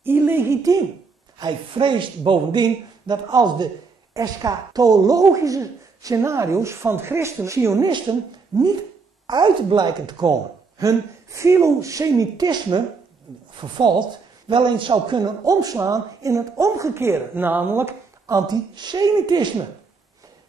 illegitiem. Hij vreest bovendien dat als de eschatologische scenario's van christen sionisten niet uit blijken te komen. Hun filosemitisme, vervalt, wel eens zou kunnen omslaan in het omgekeerde, namelijk antisemitisme.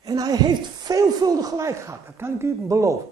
En hij heeft veelvuldig gelijk gehad, dat kan ik u beloven.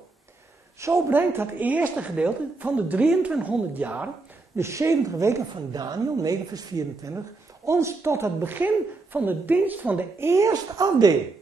Zo brengt het eerste gedeelte van de 2300 jaren, de 70 weken van Daniel, 9 vers 24, ons tot het begin van de dienst van de eerste afdeling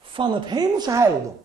van het hemelse heiligdom.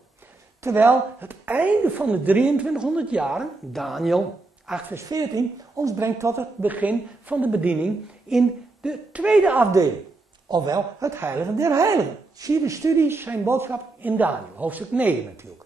Terwijl het einde van de 2300 jaren, Daniel 8 vers 14, ons brengt tot het begin van de bediening in de tweede afdeling. Ofwel het heilige der heiligen. Zie de studies zijn boodschap in Daniel, hoofdstuk 9 natuurlijk.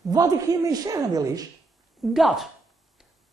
Wat ik hiermee zeggen wil is dat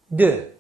de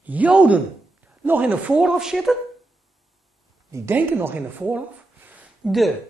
Joden nog in de voorhof zitten. Die denken nog in de voorhof. De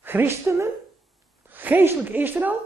christenen, geestelijk Israël,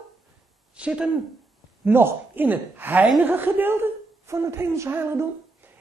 zitten nog in het heilige gedeelte van het hemelse heiligdom.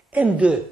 En de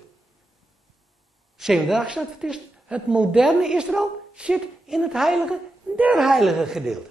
Zevendagsadventisten, het moderne Israël, zit in het heilige der heilige gedeelte.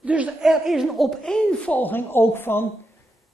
Dus er is een opeenvolging ook van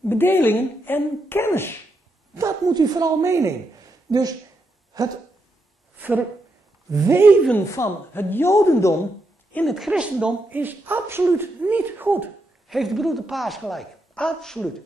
bedelingen en kennis. Dat moet u vooral meenemen. Dus het verweven van het Jodendom in het christendom is absoluut niet goed. Heeft de broeder Paas gelijk. Absoluut.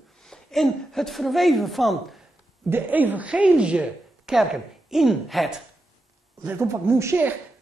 En het verweven van de evangelische kerken in het, let op wat ik nu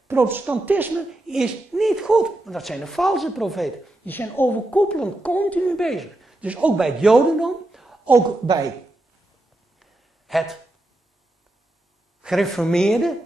protestantisme is niet goed. Want dat zijn de valse profeten. Die zijn overkoepelend continu bezig. Dus ook bij het jodendom, ook bij het gereformeerde,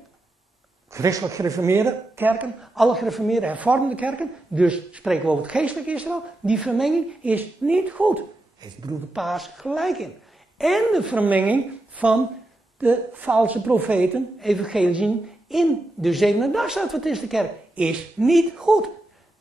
christelijk gereformeerde kerken, alle gereformeerde hervormde kerken, dus spreken we over het geestelijk Israël, die vermenging is niet goed. Heeft broeder Paas gelijk in. En de vermenging van de valse profeten, evangelie zien, in de zevende dagsadventiste kerk. Is niet goed.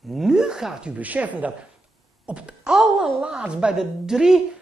Nu gaat u beseffen dat op het allerlaatst bij de drie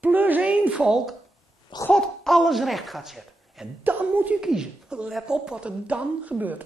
plus één volk God alles recht gaat zetten. En dan moet u kiezen. Let op wat er dan gebeurt.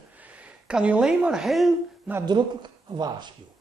Kan u alleen maar heel nadrukkelijk waarschuwen.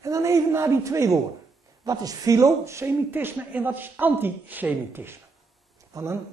En dan even naar die twee woorden. Wat is filosemitisme en wat is antisemitisme? Want dan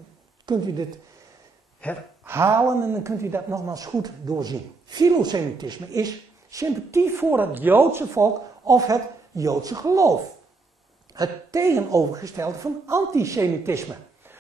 kunt u dit herhalen en dan kunt u dat nogmaals goed doorzien. Filosemitisme is sympathie voor het Joodse volk of het Joodse geloof. Het tegenovergestelde van antisemitisme.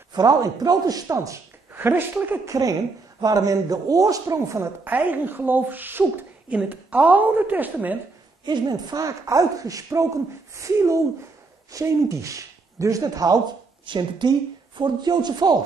Vooral in protestants christelijke kringen waar men de oorsprong van het eigen geloof zoekt in het Oude Testament, is men vaak uitgesproken filosemitisch. Dus dat houdt sympathie voor het Joodse volk.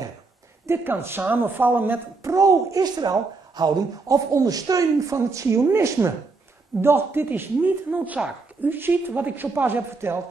Dit kan samenvallen met pro-Israël houding of ondersteuning van het Sionisme. Doch dit is niet noodzakelijk. U ziet wat ik zo pas heb verteld.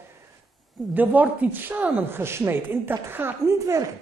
Er wordt iets samengesmeed en dat gaat niet werken.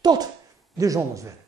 Tot de zonneswet.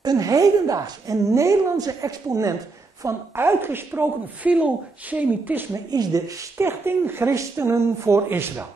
Een hedendaagse en Nederlandse exponent van uitgesproken filosemitisme is de Stichting Christenen voor Israël.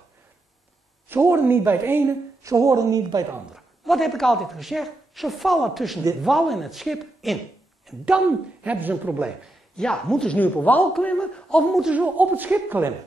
Ze horen niet bij het ene, ze horen niet bij het andere. Wat heb ik altijd gezegd? Ze vallen tussen de wal en het schip in. En dan hebben ze een probleem. Ja, moeten ze nu op een wal klimmen of moeten ze op het schip klimmen?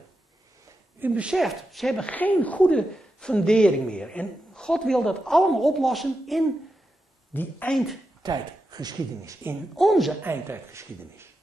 U beseft, ze hebben geen goede fundering meer. En God wil dat allemaal oplossen in die eindtijdgeschiedenis. In onze eindtijdgeschiedenis.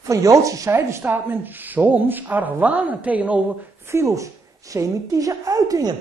Van Joodse zijde staat men soms argwanend tegenover filosemitische uitingen.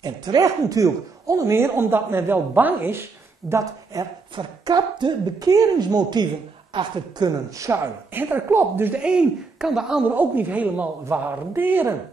En terecht natuurlijk, onder meer omdat men wel bang is dat er verkapte bekeringsmotieven achter kunnen schuilen. En dat klopt, dus de een kan de ander ook niet helemaal waarderen.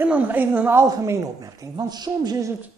En dan even een algemene opmerking, want soms is het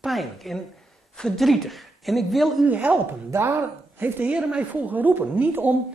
pijnlijk en verdrietig. En ik wil u helpen. Daar heeft de Heer mij voor geroepen. Niet om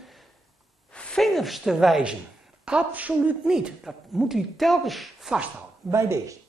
vingers te wijzen. Absoluut niet. Dat moet u telkens vasthouden bij deze.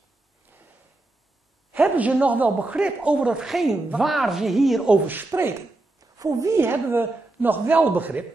Hebben ze nog wel begrip over hetgeen waar ze hier over spreken? Voor wie hebben we nog wel begrip?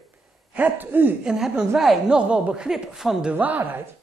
Hebt u en hebben wij nog wel begrip van de waarheid?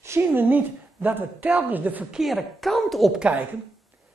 Zien we niet dat we telkens de verkeerde kant op kijken?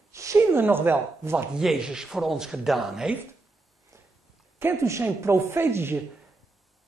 Zien we nog wel wat Jezus voor ons gedaan heeft? Kent u zijn profetische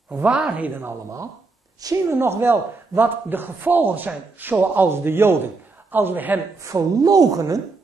waarheden allemaal? Zien we nog wel wat de gevolgen zijn, zoals de Joden, als we hem verlogenen?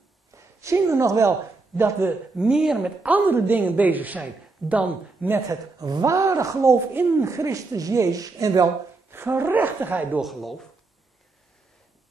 Zien we nog wel dat we meer met andere dingen bezig zijn dan met het ware geloof in Christus Jezus en wel gerechtigheid door geloof?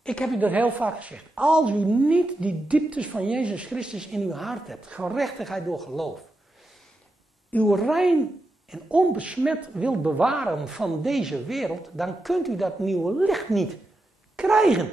Ik heb u dat heel vaak gezegd. Als u niet die dieptes van Jezus Christus in uw hart hebt, gerechtigheid door geloof, uw rein en onbesmet wilt bewaren van deze wereld, dan kunt u dat nieuwe licht niet krijgen.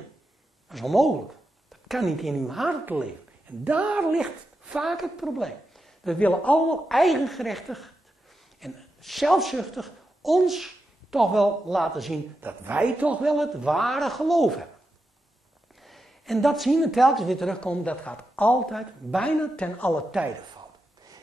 Dat is onmogelijk. Dat kan niet in uw hart leven. En daar ligt vaak het probleem. We willen allemaal eigengerechtig en zelfzuchtig ons toch wel laten zien dat wij toch wel het ware geloof hebben. En dat zien we telkens weer terugkomen, dat gaat altijd, bijna ten alle tijden fout.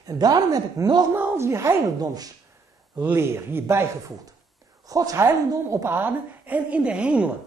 En daarom heb ik nogmaals die heiligdomsleer hier bijgevoegd. Gods heiligdom op aarde en in de hemelen.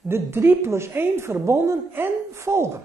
De 3 plus 1 verbonden en volgen.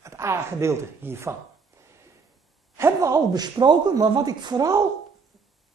Het A-gedeelte hiervan. Hebben we al besproken, maar wat ik vooral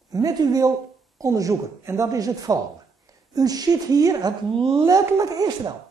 met u wil onderzoeken. En dat is het volgende. U ziet hier het letterlijk Israël.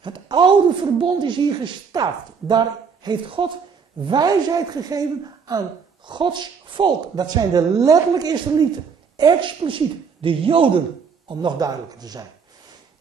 Het oude verbond is hier gestart. Daar heeft God wijsheid gegeven aan Gods volk. Dat zijn de letterlijke Israëlieten. Expliciet. De Joden, om nog duidelijker te zijn.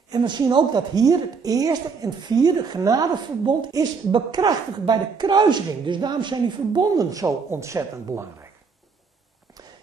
En we zien ook dat hier het eerste en vierde genadeverbond is bekrachtigd bij de kruisiging. Dus daarom zijn die verbonden zo ontzettend belangrijk.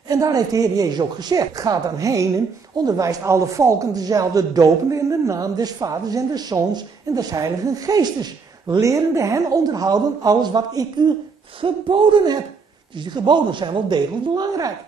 En daar heeft de Heer Jezus ook gezegd. Ga dan heen en onderwijst alle volken dezelfde dopende in de naam des Vaders en des Zoons en des Heiligen Geestes. Lerende hen onderhouden alles wat ik u geboden heb. Dus die geboden zijn wel degelijk belangrijk.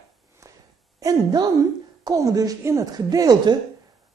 En dan komen we dus in het gedeelte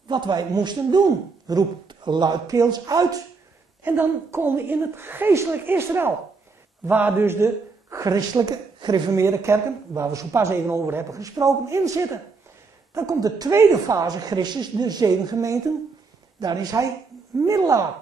wat wij moesten doen. Roept luidkeels uit. En dan komen we in het geestelijk Israël. waar dus de christelijke gereformeerde kerken, waar we zo pas even over hebben gesproken, in zitten. Dan komt de tweede fase Christus, de zeven gemeenten. Daar is hij middelaar.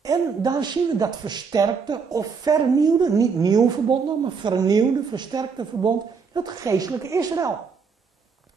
En dan zien we dat versterkte of vernieuwde, niet nieuw verbond, maar vernieuwde, versterkte verbond, het geestelijke Israël.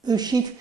U ziet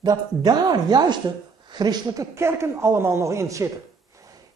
dat daar juist de christelijke kerken allemaal nog in zitten.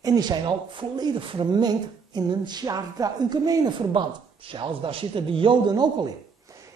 En die zijn al volledig vermengd in een Sjarta Ucumene verband. Zelfs daar zitten de Joden ook al in.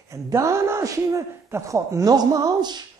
En daarna zien we dat God nogmaals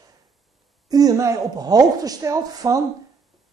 u en mij op hoogte stelt van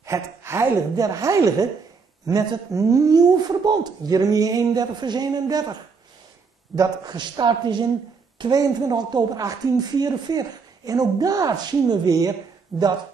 het heilige der heiligen met het nieuwe verbond. Jeremia 31 vers 31. Dat gestart is in 22 oktober 1844. En ook daar zien we weer dat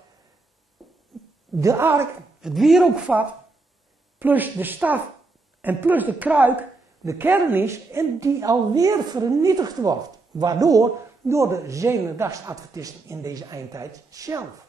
de ark, het wierookvat, plus de staf en plus de kruik de kern is en die alweer vernietigd wordt. Waardoor? Door de zevendedagsadventisten in deze eindtijd zelf.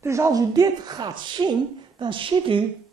Dus als u dit gaat zien, dan ziet u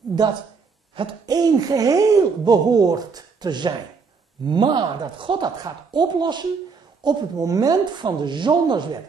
dat het één geheel behoort te zijn. Maar dat God dat gaat oplossen op het moment van de zondagswet.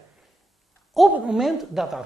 Op het moment dat er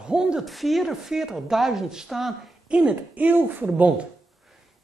144.000 staan in het eeuwverbond.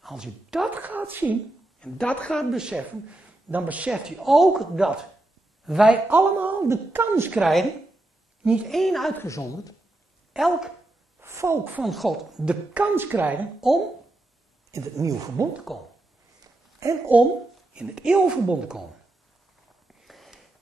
Als u dat gaat zien en dat gaat beseffen, dan beseft u ook dat wij allemaal de kans krijgen, niet één uitgezonderd, elk volk van God de kans krijgen om in het nieuwe verbond te komen. En om in het eeuwverbond te komen.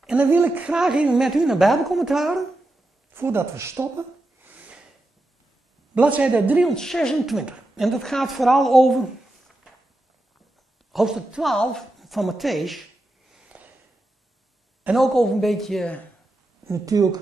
En dan wil ik graag even met u naar Bijbelcommentaren, voordat we stoppen. Bladzijde 326. En dat gaat vooral over hoofdstuk 12 van Matthäus. En ook over een beetje natuurlijk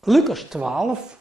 Lucas 12.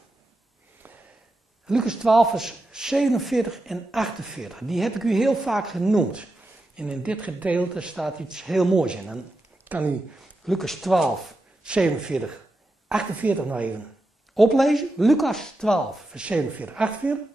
Lucas 12 vers 47 en 48. Die heb ik u heel vaak genoemd. En in dit gedeelte staat iets heel moois in. Dan kan u Lucas 12, 47, 48 nog even oplezen. Lucas 12, vers 47, 48.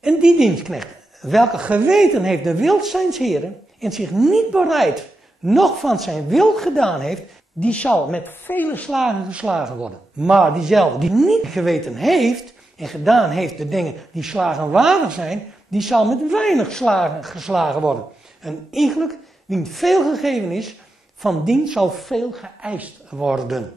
En die dienstknecht, welke geweten heeft de wild zijns heren en zich niet bereid, nog van zijn wil gedaan heeft, die zal met vele slagen geslagen worden. Maar diezelfde die niet geweten heeft en gedaan heeft de dingen die slagen waardig zijn, die zal met weinig slagen geslagen worden. Een ingeluk wie veel gegeven is, van dien zal veel geëist worden.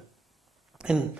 En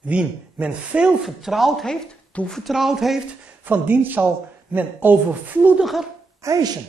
wie men veel vertrouwd heeft, toevertrouwd heeft, van dien zal men overvloediger eisen.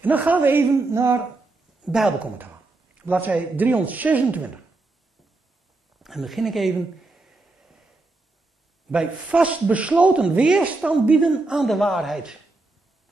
En dan gaan we even naar Bijbelcommentaar. Bladzij 326. En begin ik even bij vastbesloten weerstand bieden aan de waarheid.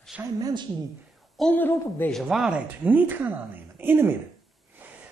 Er zijn mensen die onderop deze waarheid niet gaan aannemen. In de midden.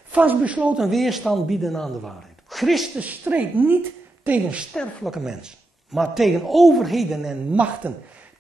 Vastbesloten weerstand bieden aan de waarheid. Christus streed niet tegen sterfelijke mensen, maar tegen overheden en machten,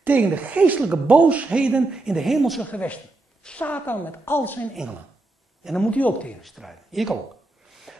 tegen de geestelijke boosheden in de hemelse gewesten. Satan met al zijn engelen. En dan moet hij ook tegen strijden. Ik ook.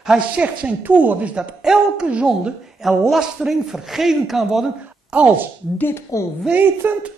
Hij zegt zijn toehoorders dat elke zonde en lastering vergeven kan worden als dit onwetend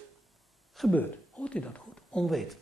gebeurt. Hoort u dat goed? Onwetend.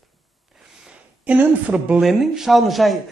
In hun verblinding zouden zij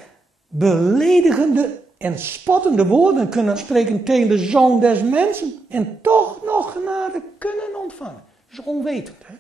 beledigende en spottende woorden kunnen spreken tegen de zoon des mensen en toch nog genade kunnen ontvangen. Is onwetend. Hè?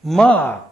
Maar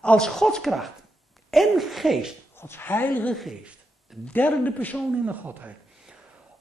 als Gods kracht en geest, Gods heilige geest, de derde persoon in de Godheid,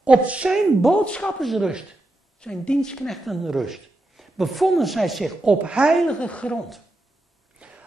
op zijn boodschappers rust, zijn dienstknechten rust, bevonden zij zich op heilige grond.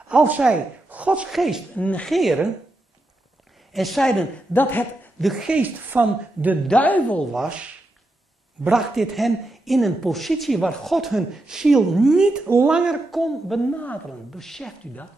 Als zij Gods geest negeren, en zeiden dat het de geest van de duivel was, bracht dit hen in een positie waar God hun ziel niet langer kon benaderen. Beseft u dat?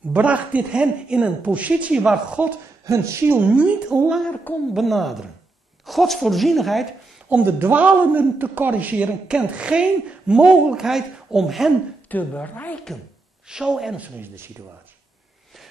Bracht dit hen in een positie waar God hun ziel niet langer kon benaderen. Gods voorzienigheid om de dwalenden te corrigeren kent geen mogelijkheid om hen te bereiken. Zo ernstig is de situatie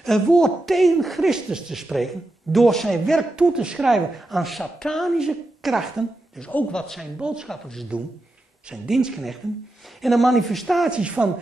een woord tegen Christus te spreken, door zijn werk toe te schrijven aan satanische krachten, dus ook wat zijn boodschappers doen, zijn dienstknechten, en de manifestaties van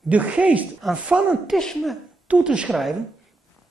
de geest aan fanatisme toe te schrijven,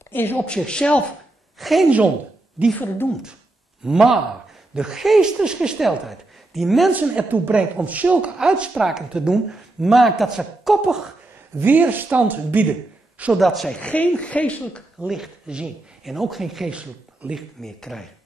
is op zichzelf geen zonde, die verdoemt. Maar de geestesgesteldheid die mensen ertoe brengt om zulke uitspraken te doen, maakt dat ze koppig weerstand bieden, zodat zij geen geestelijk licht zien en ook geen geestelijk licht meer krijgen.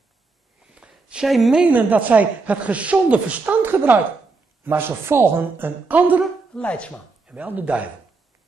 Zij menen dat zij het gezonde verstand gebruiken, maar ze volgen een andere leidsman, en wel de duivel,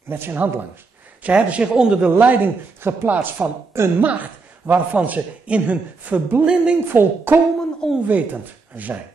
met zijn handlangers. Zij hebben zich onder de leiding geplaatst van een macht waarvan ze in hun verblinding volkomen onwetend zijn.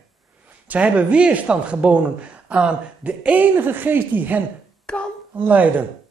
Zij hebben weerstand geboden aan de enige geest die hen kan leiden,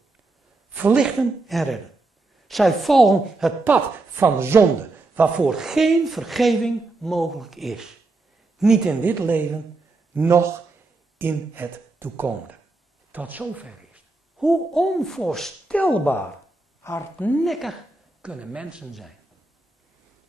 verlichten en redden. Zij volgen het pad van zonde, waarvoor geen vergeving mogelijk is. Niet in dit leven, noch in het toekomende. Tot zover is. Hoe onvoorstelbaar hardnekkig kunnen mensen zijn.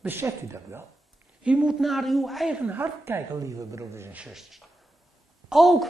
Beseft u dat wel? U moet naar uw eigen hart kijken, lieve broeders en zusters. Ook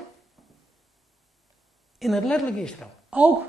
in het letterlijke Israël. Ook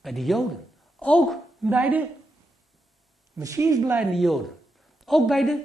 bij de Joden. Ook bij de Messiasbeleidende Joden. Ook bij de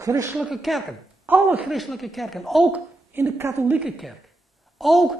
christelijke kerken. Alle christelijke kerken. Ook in de katholieke kerk. Ook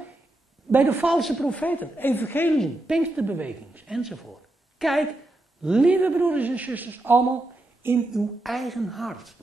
bij de valse profeten, evangelischen, pinksterbewegingen enzovoort. Kijk, lieve broeders en zusters, allemaal in uw eigen hart.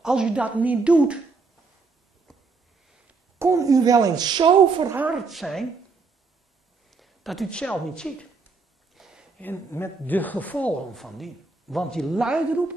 Als u dat niet doet, kon u wel eens zo verhard zijn dat u het zelf niet ziet. En met de gevolgen van die. Want die luidroep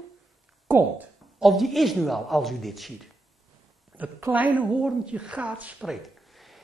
komt. Of die is nu al als u dit ziet. Dat kleine hoorntje gaat spreken.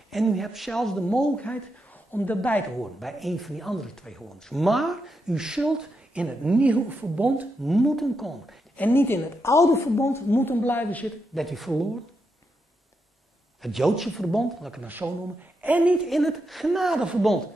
En u hebt zelfs de mogelijkheid om daarbij te horen. Bij een van die andere twee hoorns. Maar u zult in het nieuwe verbond moeten komen. En niet in het oude verbond moeten blijven zitten. Dat u verloren. Het Joodse verbond, laat ik het nou zo noemen. En niet in het genadeverbond.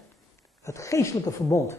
Het geestelijke verbond.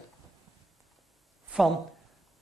Van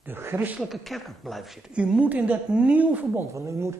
de christelijke kerken blijven zitten. U moet in dat nieuwe verbond, want u moet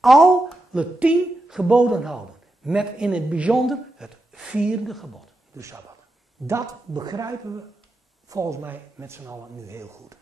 alle tien geboden houden. Met in het bijzonder het vierde gebod, de Sabbat. Dat begrijpen we volgens mij met z'n allen nu heel goed.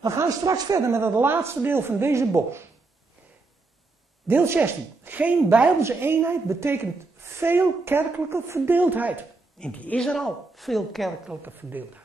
We gaan straks verder met het laatste deel van deze box. Deel 16. Geen bijbelse eenheid betekent veel kerkelijke verdeeldheid. En die is er al, veel kerkelijke verdeeldheid.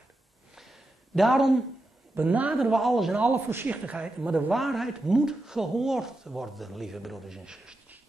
Daarom benaderen we alles in alle voorzichtigheid, maar de waarheid moet gehoord worden, lieve broeders en zusters.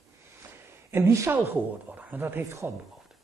En die zal gehoord worden, want dat heeft God beloofd.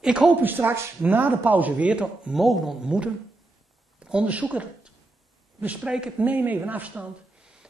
Ik hoop u straks na de pauze weer te mogen ontmoeten. Onderzoek het, bespreek het, neem even afstand.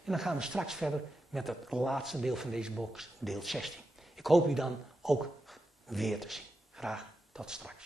En dan gaan we straks verder met het laatste deel van deze box, deel 16. Ik hoop u dan ook weer te zien. Graag tot straks.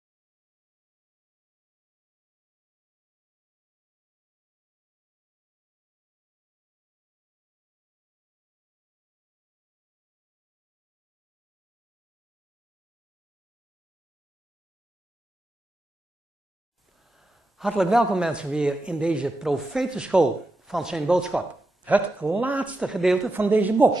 Hartelijk welkom mensen weer in deze profetenschool van zijn boodschap. Het laatste gedeelte van deze box.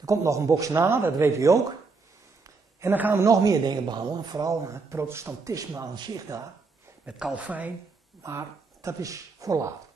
Er komt nog een box na, dat weet u ook. En dan gaan we nog meer dingen behandelen, vooral het protestantisme aan zich daar, met Calvijn, maar dat is voor later.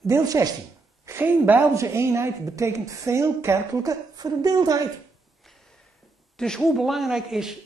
Deel 16. Geen Bijbelse eenheid betekent veel kerkelijke verdeeldheid. Dus hoe belangrijk is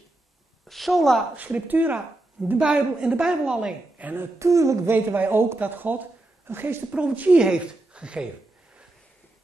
sola scriptura de Bijbel en de Bijbel alleen. En natuurlijk weten wij ook dat God een geest de profetie heeft gegeven.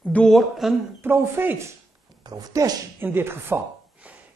Door een profeet, profetes in dit geval.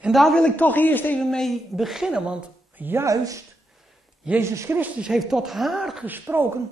En daar wil ik toch eerst even mee beginnen, want juist Jezus Christus heeft tot haar gesproken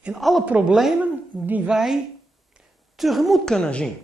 in alle problemen die wij tegemoet kunnen zien.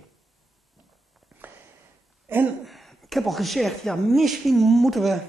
En ik heb al gezegd, ja, misschien moeten we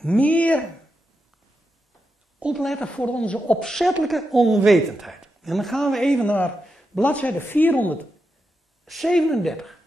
meer opletten voor onze opzettelijke onwetendheid. En dan gaan we even naar bladzijde 437.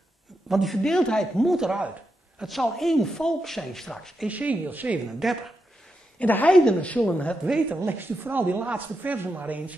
Want die verdeeldheid moet eruit. Het zal één volk zijn straks. Ezekiel 37. En de heidenen zullen het weten. Lees u vooral die laatste versen maar eens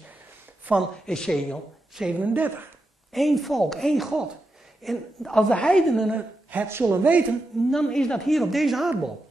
van Ezekiel 37. Eén volk, één God. En als de heidenen het zullen weten, dan is dat hier op deze aardbol.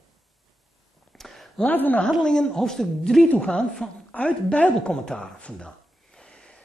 Laten we naar Handelingen hoofdstuk 3 toe gaan vanuit Bijbelcommentaren vandaan.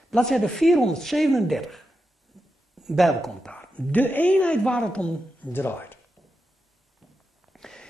Bladzijde 437. Bijbelcommentaar. De eenheid waar het om draait.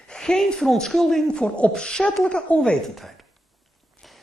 Geen verontschuldiging voor opzettelijke onwetendheid.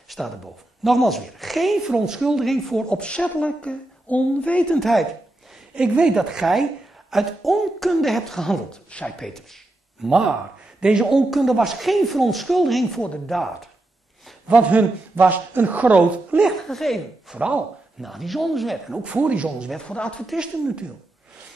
Staat erboven. Nogmaals weer. Geen verontschuldiging voor opzettelijke onwetendheid. Ik weet dat gij uit onkunde hebt gehandeld, zei Petrus. Maar deze onkunde was geen verontschuldiging voor de daad. Want hun was een groot licht gegeven. Vooral na die zonneswet. En ook voor die zonneswet, voor de adventisten natuurlijk.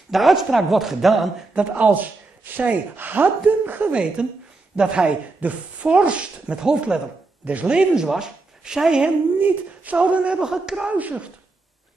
De uitspraak wordt gedaan dat als zij hadden geweten dat hij de vorst met hoofdletter des levens was, zij hem niet zouden hebben gekruisigd.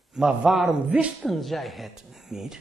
Maar waarom wisten zij het niet?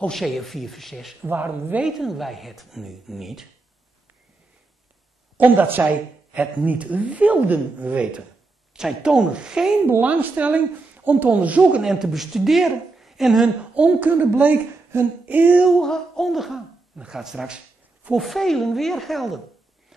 Hosea 4 vers 6. Waarom weten wij het nu niet? Omdat zij het niet wilden weten. Zij tonen geen belangstelling om te onderzoeken en te bestuderen. En hun onkunde bleek hun eeuwige ondergaan. Dat gaat straks voor velen weer gelden.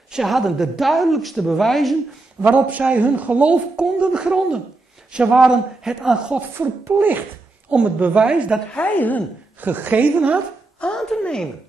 Ze hadden de duidelijkste bewijzen waarop zij hun geloof konden gronden. Ze waren het aan God verplicht om het bewijs dat Hij hun gegeven had aan te nemen.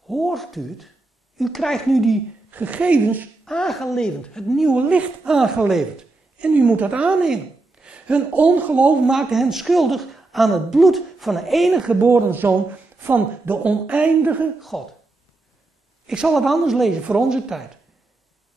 Hoort u het? U krijgt nu die gegevens aangeleverd, het nieuwe licht aangeleverd. En u moet dat aannemen. Hun ongeloof maakte hen schuldig aan het bloed van de enige geboren zoon van de oneindige God. Ik zal het anders lezen voor onze tijd.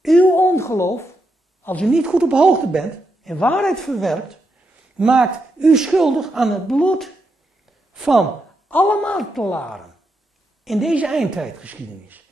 Uw ongeloof, als u niet goed op hoogte bent en waarheid verwerpt, maakt u schuldig aan het bloed van alle martelaren in deze eindtijdgeschiedenis.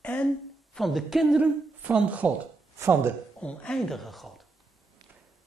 En van de kinderen van God, van de oneindige God.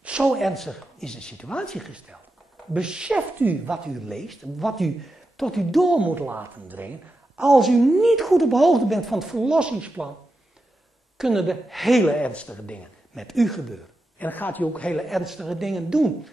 Zo ernstig is de situatie gesteld. Beseft u wat u leest, wat u tot u door moet laten dringen. Als u niet goed op hoogte bent van het verlossingsplan, kunnen er hele ernstige dingen met u gebeuren. En gaat u ook hele ernstige dingen doen.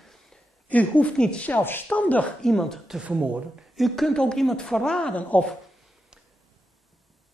U hoeft niet zelfstandig iemand te vermoorden. U kunt ook iemand verraden of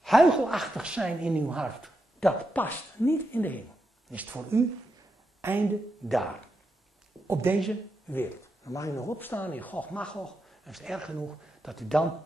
huigelachtig zijn in uw hart. Dat past niet in de hemel. Is het voor u einde daar. Op deze wereld. Dan mag u nog opstaan in Gog Magog. Dan is het erg genoeg dat u dan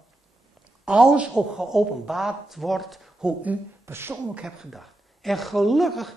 alles ook geopenbaard wordt hoe u persoonlijk hebt gedacht. En gelukkig,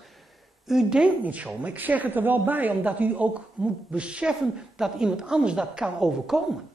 u denkt niet zo, maar ik zeg het er wel bij, omdat u ook moet beseffen dat iemand anders dat kan overkomen.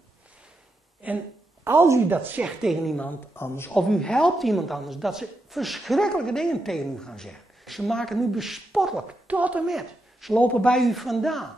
En als u dat zegt tegen iemand anders, of u helpt iemand anders, dat ze verschrikkelijke dingen tegen u gaan zeggen. Ze maken u bespottelijk, tot en met. Ze lopen bij u vandaan.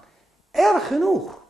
Erg genoeg.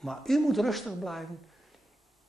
Maar u moet rustig blijven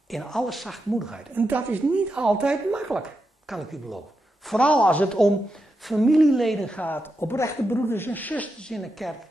in alle zachtmoedigheid. En dat is niet altijd makkelijk, kan ik u beloven. Vooral als het om familieleden gaat, oprechte broeders en zusters in de kerk,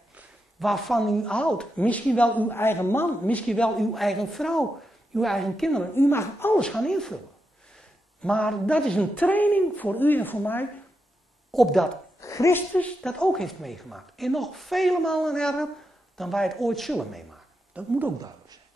waarvan u houdt. Misschien wel uw eigen man, misschien wel uw eigen vrouw, uw eigen kinderen. U mag alles gaan invullen. Maar dat is een training voor u en voor mij, opdat Christus dat ook heeft meegemaakt. En nog vele malen erger dan wij het ooit zullen meemaken. Dat moet ook duidelijk zijn.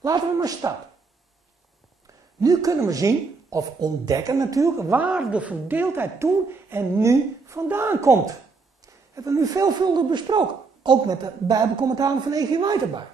Laten we maar starten. Nu kunnen we zien, of ontdekken natuurlijk, waar de verdeeldheid toen en nu vandaan komt. Hebben we nu veelvuldig besproken. Ook met de Bijbelcommentaren van E.G. White erbij.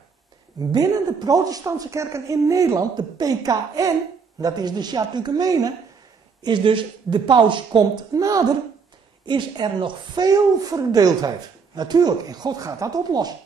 Binnen de protestantse kerken in Nederland, de PKN, dat is de Chateauquemene, is dus de paus komt nader, is er nog veel verdeeldheid. Natuurlijk, en God gaat dat oplossen.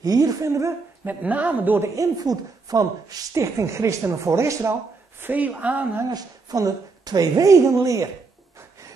Hier vinden we, met name door de invloed van Stichting Christenen voor Israël, veel aanhangers van de twee-wegen-leer.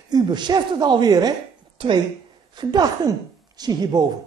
U beseft het alweer, hè? Twee gedachten, zie je hierboven.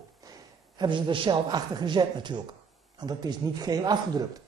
Hebben ze er zelf achter gezet natuurlijk. Want dat is niet geheel afgedrukt.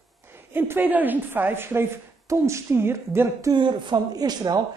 In 2005 schreef Ton Stier, directeur van Israël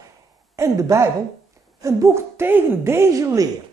en de Bijbel, een boek tegen deze leer.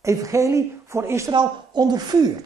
Evangelie voor Israël onder vuur.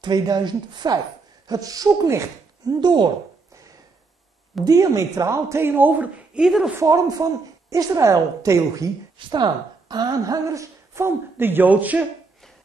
2005. Het zoeklicht door. Diametraal tegenover iedere vorm van Israël-theologie staan aanhangers van de Joodse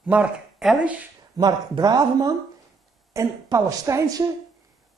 Mark Ellis, Mark Braveman en Palestijnse,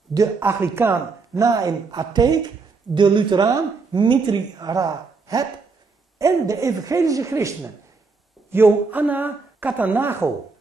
de Anglicaan Naim Ateek, de Lutheraan Mitri Raheb en de evangelische christenen Joanna Catanago.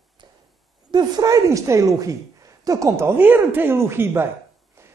Bevrijdingstheologie. Er komt alweer een theologie bij.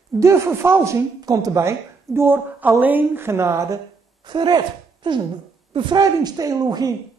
De vervalsing komt erbij door alleen genade gered. Dat is een bevrijdingstheologie.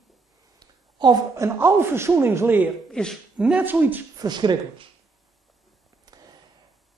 Of een alverzoeningsleer is net zoiets verschrikkelijks.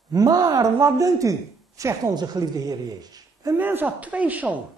Maar wat denkt u, zegt onze geliefde Heer Jezus. Een mens had twee zonen.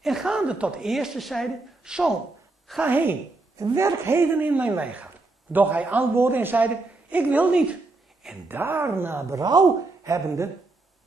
En gaande tot eerste zeide, zoon, ga heen, werk heden in mijn wijngaard. Doch hij antwoordde en zeide, ik wil niet. En daarna berouw hebbende,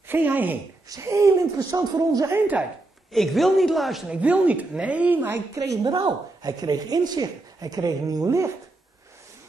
ging hij heen. Dat is heel interessant voor onze eindtijd. Ik wil niet luisteren, ik wil niet. Nee, maar hij kreeg berouw. Hij kreeg inzicht, hij kreeg nieuw licht.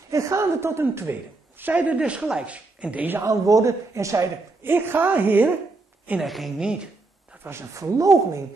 En gaande tot een tweede, zeide desgelijks. En deze antwoordde en zeide, ik ga, heer. En hij ging niet. Dat was een verloochening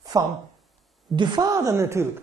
van de vader natuurlijk.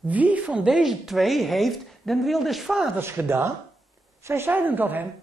Wie van deze twee heeft den wil des vaders gedaan? Zij zeiden tot hem,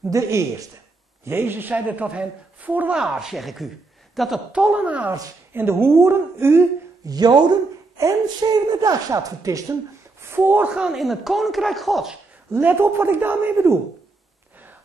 de eerste. Jezus zeide tot hen, voorwaar zeg ik u, dat de tollenaars en de hoeren u, Joden en zevende dagsadventisten voorgaan in het koninkrijk gods. Let op wat ik daarmee bedoel.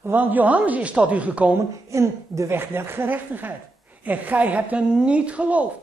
Want Johannes is tot u gekomen in de weg der gerechtigheid. En gij hebt hem niet geloofd.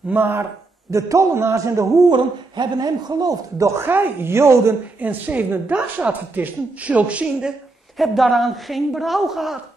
Maar de tollenaars en de hoeren hebben hem geloofd. Doch gij, Joden en zevende adventisten, zulk ziende, hebt daaraan geen berouw gehad.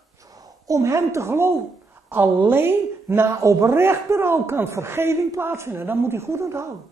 Om hem te geloven. Alleen na oprecht berouw kan vergeving plaatsvinden. Dat moet u goed onthouden.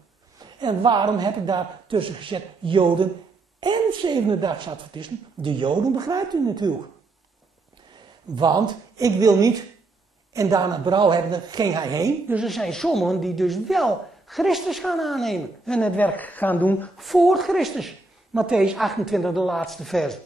En waarom heb ik daar tussen gezet Joden en zevende adventisten? De Joden begrijpt u natuurlijk. Want ik wil niet, en daarna berouw hebben, ging hij heen. Dus er zijn sommigen die dus wel Christus gaan aannemen. En het werk gaan doen voor Christus. Matthäus 28, de laatste vers.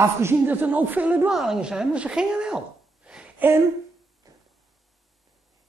Afgezien dat er ook vele dwalingen zijn, maar ze gingen wel. En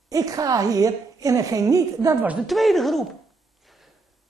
ik ga hier en hij ging niet. Dat was de tweede groep.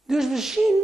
Dus we zien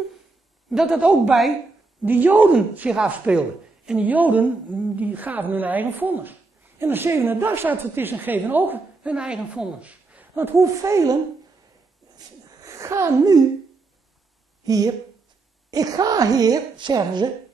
dat het ook bij de Joden zich afspeelde. En de Joden die gaven hun eigen vonnis. En de zevende dag staat het is en geven ook hun eigen vonnis. Want hoeveel ga nu hier. Ik ga hier, zeggen ze.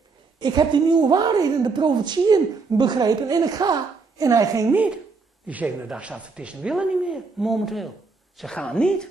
Ik heb die nieuwe waarheden, de profetieën begrepen en ik ga. En hij ging niet. Die zevende dag Adventisten willen niet meer, momenteel. Ze gaan niet.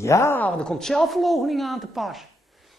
Ja, want er komt zelfverloochening aan te pas.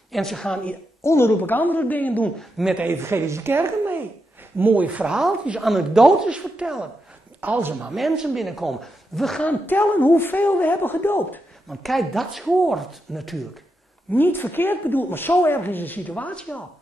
En ze gaan onherroepelijk andere dingen doen met de evangelische kerken mee. Mooie verhaaltjes, anekdotes vertellen. Als er maar mensen binnenkomen. We gaan tellen hoeveel we hebben gedoopt. Want kijk, dat schoort natuurlijk. Niet verkeerd bedoeld, maar zo erg is de situatie al.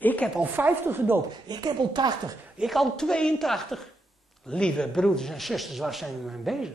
Ik heb al 50 gedoopt. Ik heb al 80. Ik al 82. Lieve broeders en zusters, waar zijn we mee bezig?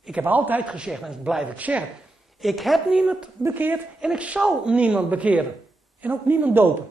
Ik heb altijd gezegd, en dat blijf ik zeggen. Ik heb niemand bekeerd en ik zal niemand bekeren. En ook niemand dopen.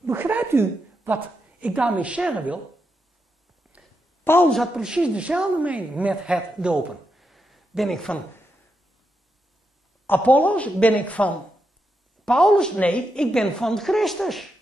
Begrijpt u wat ik daarmee zeggen wil? Paulus had precies dezelfde mening met het dopen. Ben ik van Apollos? Ben ik van Paulus? Nee, ik ben van Christus.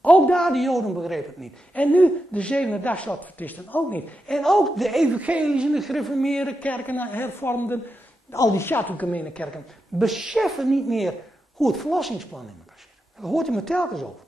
Ook daar de Joden begrepen het niet. En nu de zevende dagsadventisten ook niet. En ook de evangelische, de gereformeerde kerken, de hervormden, al die Chateaucamene kerken, beseffen niet meer hoe het verlossingsplan in elkaar zit. Daar hoort u me telkens over.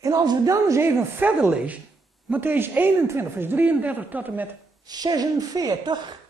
En als we dan eens even verder lezen, Matthäus 21, vers 33 tot en met 46,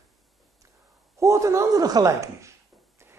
hoort een andere gelijkenis.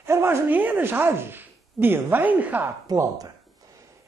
Er was een heer des huizes die wijngaard plantte.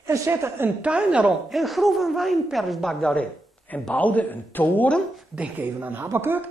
En zette een tuin erom en groef een wijnpersbak daarin. En bouwde een toren, denk even aan Habakkuk,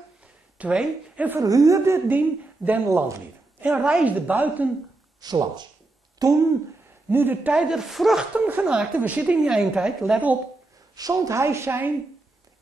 twee, en verhuurde die den landlieden. En reisde buiten slans. Toen, nu de tijd der vruchten genaakte, we zitten in die eindtijd, let op, zond hij zijn,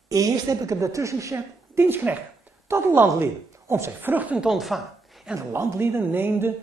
eerst heb ik het ertussen gezet, dienstknecht, tot de landlieden om zijn vruchten te ontvangen. En de landlieden neemden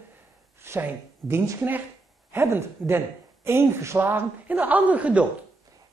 zijn dienstknecht, hebben den een geslagen en de ander gedood.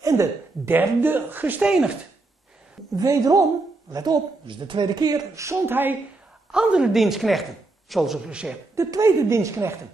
En de derde gestenigd. Wederom, let op, is de tweede keer, zond hij andere dienstknechten, zoals ik gezegd, de tweede dienstknechten.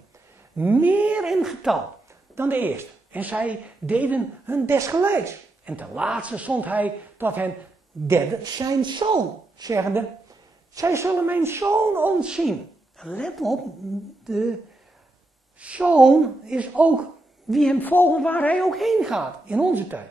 meer in getal dan de eerste. En zij deden hun desgelijks. En ten laatste zond hij tot hen derde zijn zoon, zeggende, zij zullen mijn zoon ontzien. Let op, de zoon is ook wie hem volgen waar hij ook heen gaat, in onze tijd.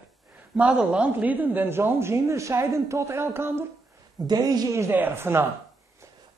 Maar de landlieden, den zoon ziende, zeiden tot elkander, deze is de erfgenaam.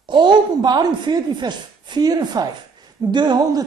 Openbaring 14 vers 4 en 5. De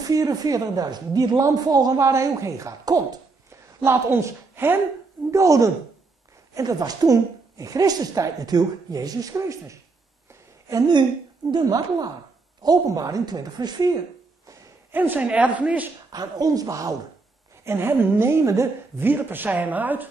144.000 die het land volgen waar hij ook heen gaat. Komt. Laat ons hem doden. En dat was toen, in Christus tijd natuurlijk, Jezus Christus. En nu de martelaar. Openbaring 20 vers 4. En zijn erfenis aan ons behouden. En hem nemende wierpen zij hem uit,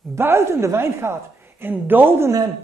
buiten de wijngaard, en doden hem,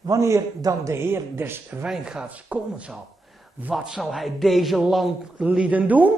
wanneer dan de Heer des wijngaards komen zal. Wat zal hij deze landlieden doen?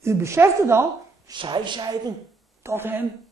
U beseft het al, zij zeiden tot hem,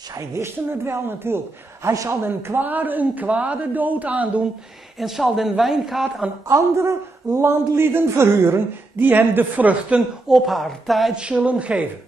zij wisten het wel natuurlijk. Hij zal den kwade een kwade dood aandoen en zal den wijngaard aan andere landlieden verhuren die hem de vruchten op haar tijd zullen geven.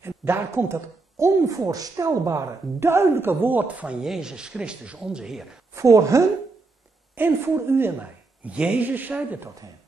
En daar komt het onvoorstelbare, duidelijke woord van Jezus Christus, onze Heer. Voor hun en voor u en mij. Jezus zeide tot hen.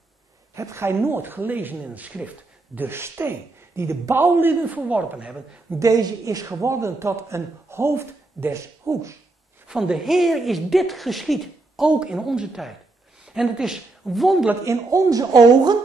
Hebt gij nooit gelezen in de schrift? De steen die de bouwlieden verworpen hebben, deze is geworden tot een hoofd des hoeks. Van de Heer is dit geschied, ook in onze tijd. En het is wonderlijk in onze ogen,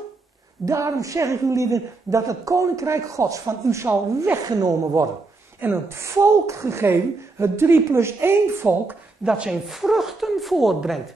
daarom zeg ik lieden, dat het koninkrijk gods van u zal weggenomen worden. En het volk gegeven, het 3 plus 1 volk, dat zijn vruchten voortbrengt.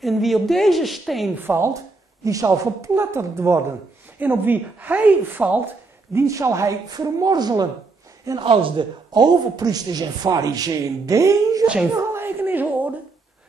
En wie op deze steen valt, die zal verpletterd worden. En op wie hij valt, die zal hij vermorzelen. En als de overpriesters en fariseeën deze zijn gelijkenis hoorden,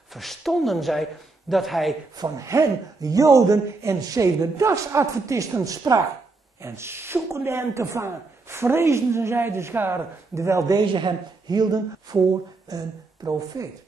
verstonden zij dat hij van hen, Joden en Zevendagsadventisten sprak. En zoekende hem te vangen, vreesden zij de scharen, terwijl deze hem hielden voor een profeet.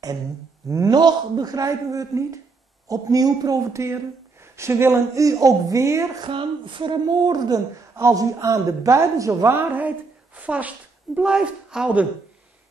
En nog begrijpen we het niet. Opnieuw profiteren. Ze willen u ook weer gaan vermoorden als u aan de Bijbelse waarheid vast blijft houden.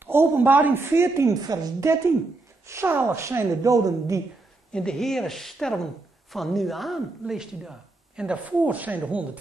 Openbaring 14, vers 13. Zalig zijn de doden die in de Here sterven van nu aan, leest u daar. En daarvoor zijn de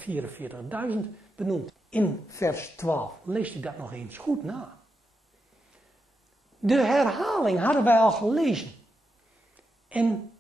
144.000 benoemd. In vers 12 leest u dat nog eens goed na. De herhaling hadden wij al gelezen. En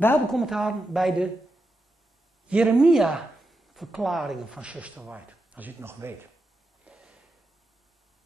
Bijbelcommentaar bij de Jeremia-verklaringen van Zuster White, als het nog weet.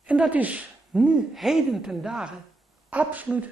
En dat is nu, heden ten dagen, absoluut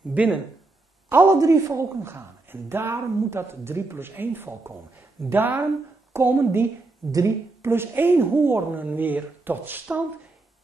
binnen alle drie volken gaan. En daarom moet dat 3 plus 1 volk komen. Daarom komen die 3 plus 1 hoornen weer tot stand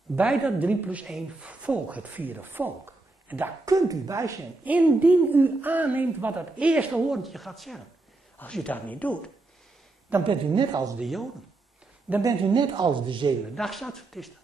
bij dat 3 plus 1 volk, het vierde volk. En daar kunt u bij zijn, indien u aanneemt wat dat eerste hoorntje gaat zeggen. Als u dat niet doet, dan bent u net als de Joden. Dan bent u net als de Zevenendagsadventisten.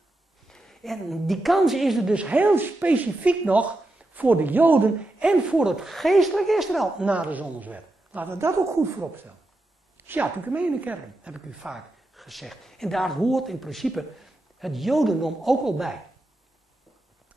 En die kans is er dus heel specifiek nog voor de Joden en voor het geestelijk Israël na de zonneswet. Laten we dat ook goed voorop stellen. Ja, ik mee in de kerk, heb ik u vaak gezegd. En daar hoort in principe het Jodendom ook al bij.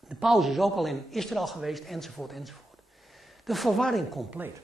De paus is ook al in Israël geweest, enzovoort, enzovoort. De verwarring compleet.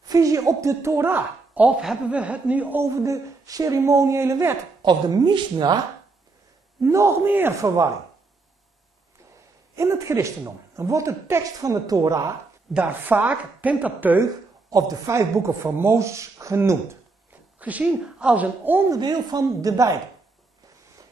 Visie op de Torah. Of hebben we het nu over de ceremoniële wet? Of de Mishnah? Nog meer verwarring. In het christendom wordt de tekst van de Torah daar vaak Pentateuch of de vijf boeken van Mozes genoemd. Gezien als een onderdeel van de Bijbel.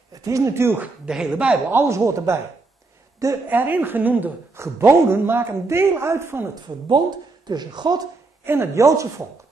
Het is natuurlijk de hele Bijbel, alles hoort erbij. De erin genoemde geboden maken deel uit van het verbond tussen God en het Joodse volk.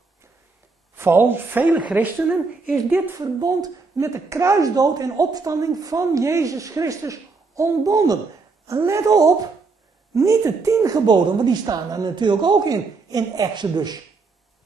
Volgens vele christenen is dit verbond met de kruisdood en opstanding van Jezus Christus ontbonden. let op, niet de tien geboden, want die staan daar natuurlijk ook in, in Exodus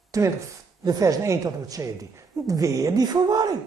20, de versen 1 tot en met 17. Weer die verwarring.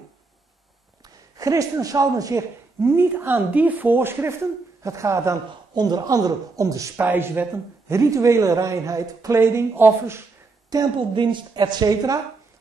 Christenen zouden zich niet aan die voorschriften, het gaat dan onder andere om de spijswetten, rituele reinheid, kleding, offers, tempeldienst, etc.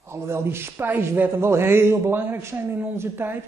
Alhoewel die spijswetten wel heel belangrijk zijn in onze tijd.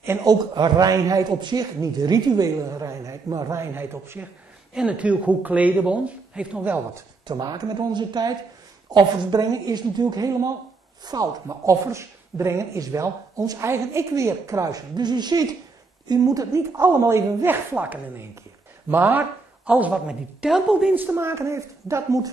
En ook reinheid op zich, niet rituele reinheid, maar reinheid op zich. En natuurlijk hoe kleden we ons, heeft nog wel wat te maken met onze tijd. Offers brengen is natuurlijk helemaal fout. Maar offers brengen is wel ons eigen ik weer kruisen. Dus u ziet, u moet het niet allemaal even wegvlakken in één keer. Maar alles wat met die tempeldienst te maken heeft, dat moet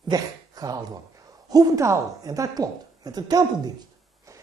weggehaald worden. Hoeven te houden. En dat klopt, met de tempeldienst.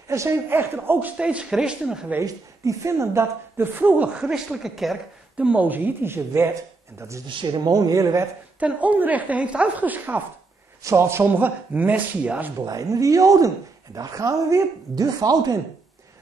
Er zijn echter ook steeds christenen geweest die vinden dat de vroege christelijke kerk de Mosaïtische wet, en dat is de ceremoniële wet, ten onrechte heeft afgeschaft. Zoals sommige Messias beleidende Joden. En daar gaan we weer de fout in.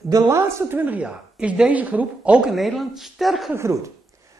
De laatste twintig jaar is deze groep, ook in Nederland, sterk gegroeid.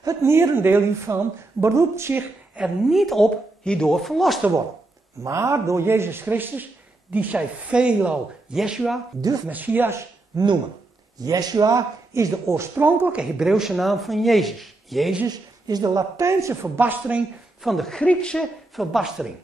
Het merendeel hiervan beroept zich er niet op hierdoor verlost te worden. Maar door Jezus Christus, die zij veelal Yeshua, de Messias, noemen. Yeshua is de oorspronkelijke Hebreeuwse naam van Jezus. Jezus is de Latijnse verbastering van de Griekse verbastering.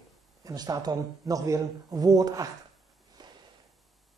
En er staat dan nog weer een woord achter.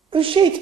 U ziet,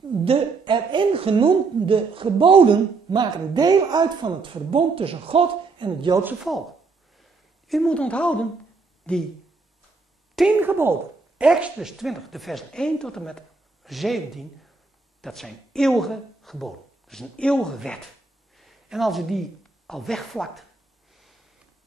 de erin genoemde geboden maken deel uit van het verbond tussen God en het Joodse volk. U moet onthouden, die tien geboden, Exodus 20, de vers 1 tot en met 17, dat zijn eeuwige geboden. Dat is een eeuwige wet. En als u die al wegvlakt,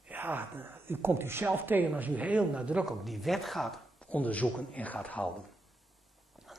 ja, u komt u zelf tegen als u heel nadrukkelijk die wet gaat onderzoeken en gaat houden.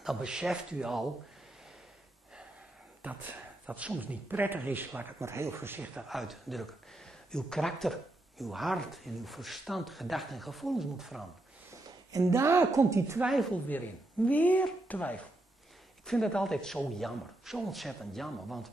Dan beseft u al dat dat soms niet prettig is, laat ik het maar heel voorzichtig uitdrukken. Uw karakter, uw hart en uw verstand, gedachten en gevoelens moet veranderen. En daar komt die twijfel weer in. Weer twijfel. Ik vind het altijd zo jammer, zo ontzettend jammer, want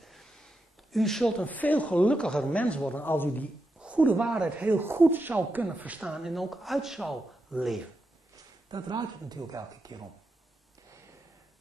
u zult een veel gelukkiger mens worden als u die goede waarheid heel goed zou kunnen verstaan en ook uit zou leven. Dat draait het natuurlijk elke keer om.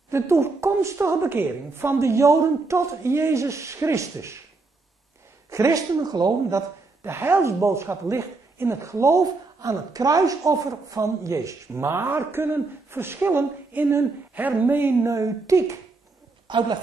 De toekomstige bekering van de Joden tot Jezus Christus. Christenen geloven dat de heilsboodschap ligt in het geloof aan het kruisoffer van Jezus. Maar kunnen verschillen in hun hermeneutiek. Uitleg.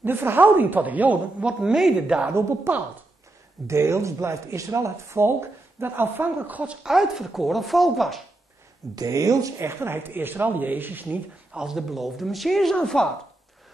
De verhouding tot de Joden wordt mede daardoor bepaald. Deels blijft Israël het volk dat aanvankelijk Gods uitverkoren volk was. Deels echter heeft Israël Jezus niet als de beloofde Messias aanvaard.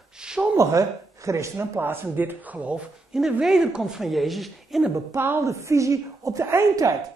Sommige christenen plaatsen dit geloof in de wederkomst van Jezus in een bepaalde visie op de eindtijd.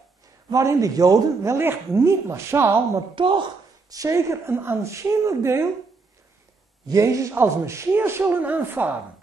Waarin de Joden wellicht niet massaal, maar toch zeker een aanzienlijk deel Jezus als Messias zullen aanvaarden.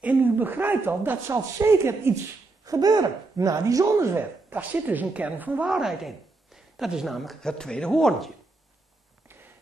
En u begrijpt al, dat zal zeker iets gebeuren na die zonneswet. Daar zit dus een kern van waarheid in. Dat is namelijk het tweede hoorntje.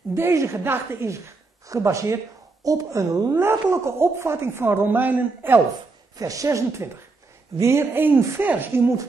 Deze gedachte is gebaseerd op een letterlijke opvatting van Romeinen 11, vers 26. Weer één vers. U moet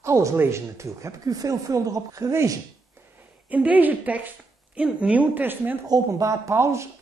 alles lezen natuurlijk. Heb ik u veelvuldig op gewezen. In deze tekst, in het Nieuwe Testament, openbaart Paulus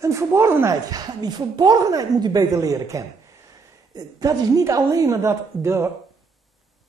een verborgenheid. Ja, die verborgenheid moet u beter leren kennen. Dat is niet alleen maar dat de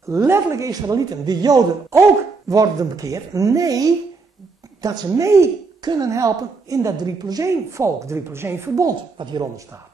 letterlijke Israëlieten, de Joden, ook worden bekeerd. Nee, dat ze mee kunnen helpen in dat 3 plus 1 volk, 3 plus 1 verbond, wat hieronder staat.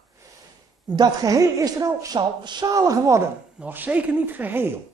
Dat geheel Israël zal zalig worden. Nog zeker niet geheel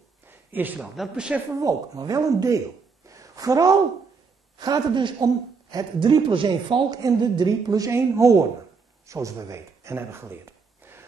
Israël, dat beseffen we ook, maar wel een deel. Vooral gaat het dus om het 3 plus 1 volk en de 3 plus 1 hoornen, zoals we weten en hebben geleerd.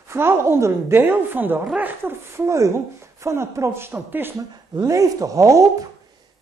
Vooral onder een deel van de rechtervleugel van het protestantisme leeft de hoop,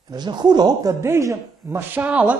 en dat is een goede hoop, dat deze massale,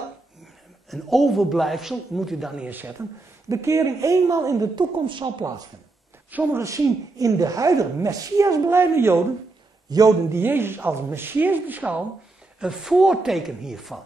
een overblijfsel, moet u daar neerzetten, bekering eenmaal in de toekomst zal plaatsvinden. Sommigen zien in de huidige Messias beleidende Joden, Joden die Jezus als Messias beschouwen, een voorteken hiervan.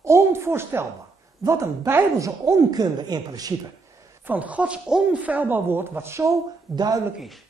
Onvoorstelbaar. Wat een bijbelse onkunde in principe. Van Gods onfeilbaar woord wat zo duidelijk is.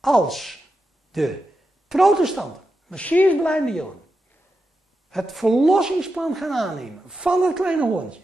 Als de protestanten, Messias blijvende Joden, het verlossingsplan gaan aannemen van het kleine hondje,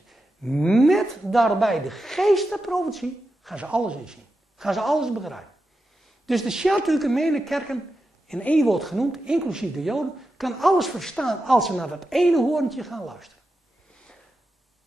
met daarbij de geest profetie, gaan ze alles inzien. Gaan ze alles begrijpen. Dus de Sheltuke kerken in één woord genoemd, inclusief de Joden, kan alles verstaan als ze naar dat ene hoorntje gaan luisteren.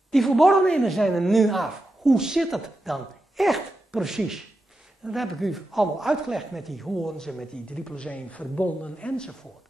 Die verborgenheden zijn er nu af. Hoe zit het dan echt precies? dat heb ik u allemaal uitgelegd met die hoorns en met die 3 plus 1 verbonden enzovoort.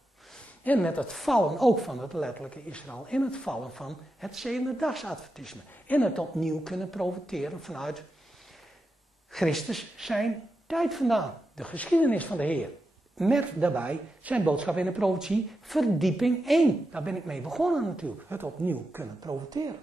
En met het vallen ook van het letterlijke Israël en het vallen van het zevende dagsadventisme. En het opnieuw kunnen profiteren vanuit Christus zijn tijd vandaan. De geschiedenis van de Heer. Met daarbij zijn boodschap in de profetie verdieping 1. Daar ben ik mee begonnen natuurlijk. Het opnieuw kunnen profiteren.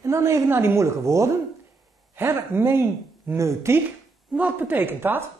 En dan even naar die moeilijke woorden. Hermeneutiek. Wat betekent dat?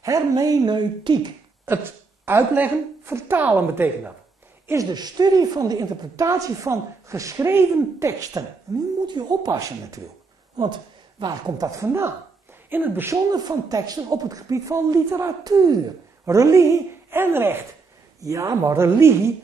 Hermeneutiek. Het uitleggen, vertalen betekent dat. Is de studie van de interpretatie van geschreven teksten. Nu moet je oppassen natuurlijk. Want waar komt dat vandaan? In het bijzonder van teksten op het gebied van literatuur, religie en recht. Ja, maar religie,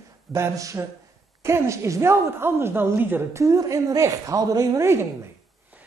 kennis is wel wat anders dan literatuur en recht. Hou er even rekening mee.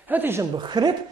Het is een begrip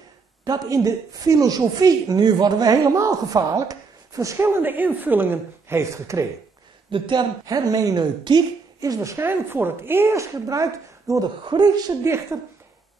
dat in de filosofie, nu worden we helemaal gevaarlijk, verschillende invullingen heeft gekregen. De term hermeneutiek is waarschijnlijk voor het eerst gebruikt door de Griekse dichter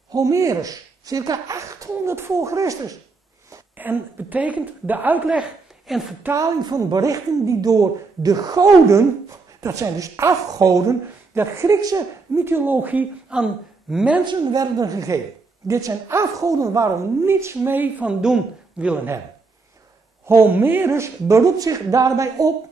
Homerus, circa 800 voor Christus. En betekent de uitleg en vertaling van berichten die door de goden, dat zijn dus afgoden, der Griekse mythologie aan mensen werden gegeven. Dit zijn afgoden waar we niets mee van doen willen hebben. Homerus beroept zich daarbij op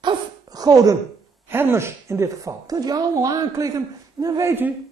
afgoden. Hermes in dit geval. Kunt je allemaal aanklikken, dan weet u.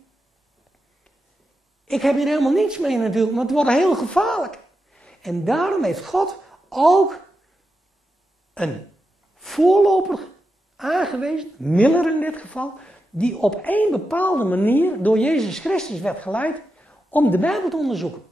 Ik heb hier helemaal niets mee natuurlijk, maar het wordt heel gevaarlijk. En daarom heeft God ook een voorloper aangewezen, Miller in dit geval, die op één bepaalde manier door Jezus Christus werd geleid om de Bijbel te onderzoeken.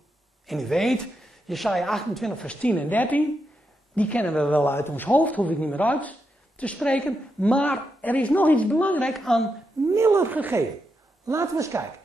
En u weet, Jesaja 28 vers 10 en 13, die kennen we wel uit ons hoofd, hoef ik niet meer uit te spreken, maar er is nog iets belangrijk aan Miller gegeven. Laten we eens kijken.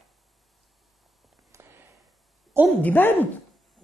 Om die Bijbel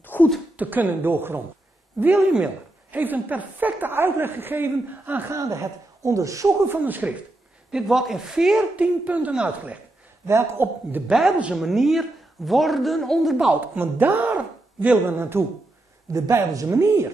goed te kunnen doorgronden. William Miller heeft een perfecte uitleg gegeven aangaande het onderzoeken van de schrift. Dit wordt in veertien punten uitgelegd, welke op de Bijbelse manier worden onderbouwd. Maar daar willen we naartoe. De Bijbelse manier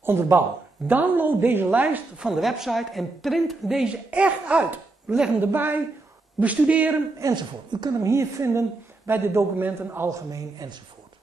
onderbouwen. Download deze lijst van de website en print deze echt uit. Leg hem erbij, bestuderen enzovoort. U kunt hem hier vinden bij de documenten algemeen enzovoort.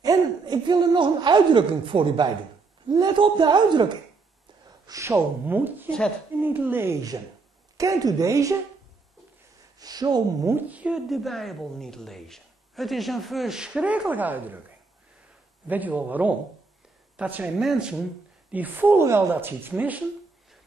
En ik wil er nog een uitdrukking voor u bij doen. Let op de uitdrukking. Zo moet je het niet lezen. Kent u deze? Zo moet je de Bijbel niet lezen. Het is een verschrikkelijke uitdrukking. Weet je wel waarom? Dat zijn mensen die voelen wel dat ze iets missen.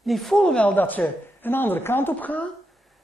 Die voelen wel dat ze een andere kant op gaan.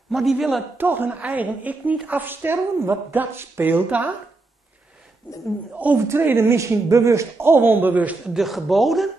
Maar die willen toch hun eigen ik niet afsterven, want dat speelt daar. Overtreden misschien bewust of onbewust de geboden.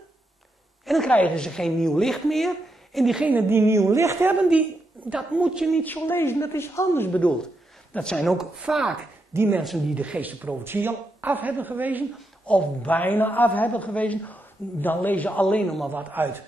En dan krijgen ze geen nieuw licht meer. En diegenen die nieuw licht hebben, die, dat moet je niet zo lezen, dat is anders bedoeld. Dat zijn ook vaak die mensen die de geestenprofetie al af hebben gewezen, of bijna af hebben gewezen. Dan lezen alleen nog maar wat uit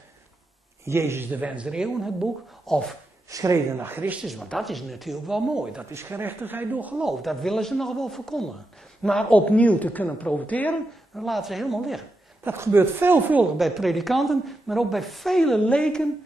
Jezus de Wens der Eeuwen, het boek. Of schreden naar Christus, want dat is natuurlijk wel mooi. Dat is gerechtigheid door geloof. Dat willen ze nog wel verkondigen. Maar opnieuw te kunnen profiteren, dat laten ze helemaal liggen. Dat gebeurt veelvuldig bij predikanten, maar ook bij vele leken,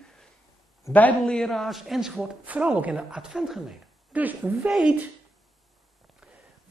bijbelleraars enzovoort. Vooral ook in de adventgemeente. Dus weet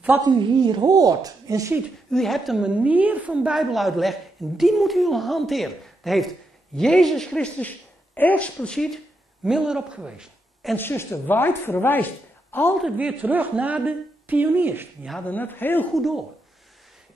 wat u hier hoort en ziet. U hebt een manier van bijbeluitleg en die moet u hanteren. Daar heeft Jezus Christus expliciet Miller op gewezen. En zuster White verwijst altijd weer terug naar de pioniers. Die hadden het heel goed door.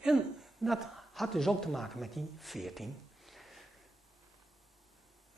En dat had dus ook te maken met die veertien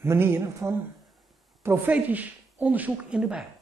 manieren van profetisch onderzoek in de Bijbel.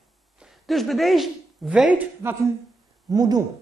Dus bij deze weet wat u moet doen.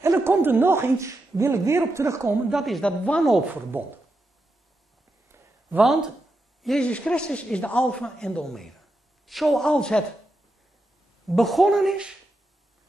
En dan komt er nog iets, wil ik weer op terugkomen, dat is dat wanhoopverbond. Want Jezus Christus is de alfa en de omega. Zoals het begonnen is,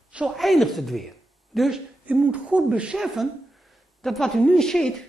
zo eindigt het weer. Dus u moet goed beseffen dat wat u nu ziet,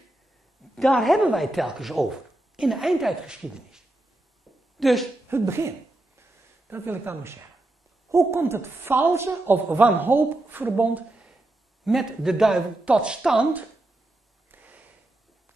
daar hebben wij telkens over. In de eindtijdgeschiedenis. Dus het begin. Dat wil ik dan maar zeggen. Hoe komt het valse of wanhoopverbond met de duivel tot stand?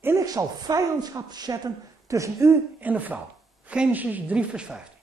En ik zal vijandschap zetten tussen u en de vrouw. Genesis 3 vers 15.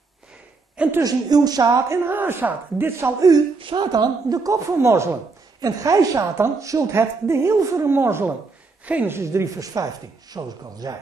En tussen uw zaad en haar zaad. Dit zal u, Satan, de kop vermorzelen. En gij, Satan, zult het de hiel vermorzelen. Genesis 3 vers 15, zoals ik al zei.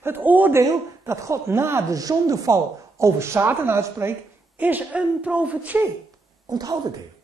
Het oordeel dat God na de zondeval over Satan uitspreekt, is een profetie. Onthoud het even.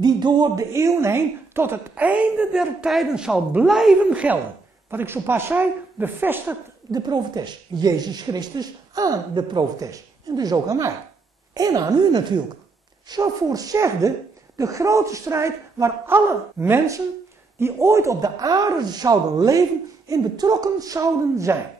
Die door de eeuwen heen tot het einde der tijden zal blijven gelden. Wat ik zo pas zei, bevestigt de profetes. Jezus Christus aan de profetes. En dus ook aan mij. En aan u natuurlijk. Zo voorzegde de grote strijd waar alle mensen die ooit op de aarde zouden leven in betrokken zouden zijn.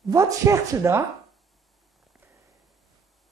Wat zegt ze daar?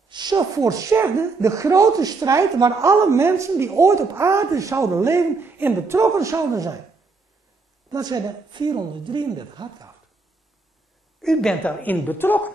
Ze voorzegde de grote strijd waar alle mensen die ooit op aarde zouden leven in betrokken zouden zijn. Dat zijn de 433 hardkracht. U bent daarin betrokken.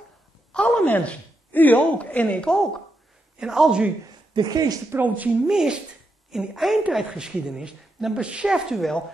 Alle mensen. U ook en ik ook. En als u de geestenpromotie mist in die eindtijdgeschiedenis, dan beseft u wel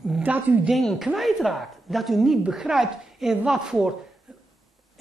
dat u dingen kwijtraakt. Dat u niet begrijpt in wat voor,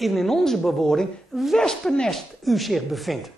even in onze bewoording, wespennest u zich bevindt.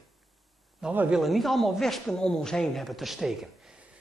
Nou, we willen niet allemaal wespen om ons heen hebben te steken.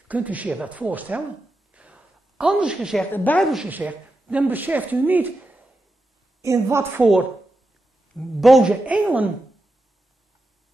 Kunt u zich dat voorstellen? Anders gezegd, het Bijbels gezegd, dan beseft u niet in wat voor boze engelen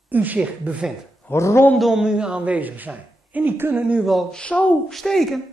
u zich bevindt. Rondom u aanwezig zijn. En die kunnen nu wel zo steken,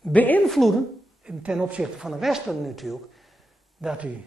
beïnvloeden, ten opzichte van de Westen natuurlijk, dat u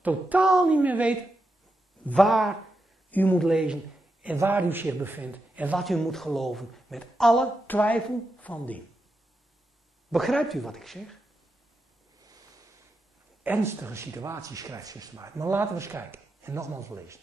totaal niet meer weet waar u moet lezen en waar u zich bevindt en wat u moet geloven, met alle twijfel van dien. Begrijpt u wat ik zeg? Ernstige situatie schrijft systematisch. Maar laten we eens kijken en nogmaals lezen.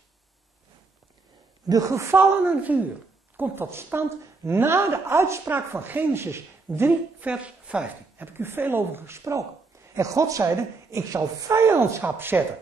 De gevallen natuur komt tot stand na de uitspraak van Genesis 3, vers 15. Daar heb ik u veel over gesproken. En God zeide, ik zal vijandschap zetten.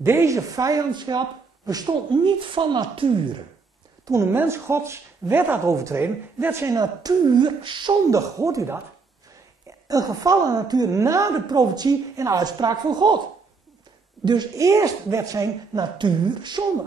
Deze vijandschap bestond niet van nature. Toen een mens Gods wet had overtreden, werd zijn natuur zondig. Hoort u dat? Een gevallen natuur na de profetie en uitspraak van God. Dus eerst werd zijn natuur zondig.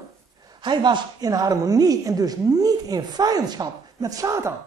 Hij was in harmonie en dus niet in vijandschap met Satan.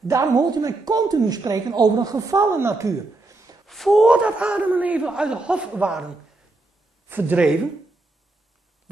Daarom hoort u mij continu spreken over een gevallen natuur. Voordat Adam en Eva uit de hof waren verdreven,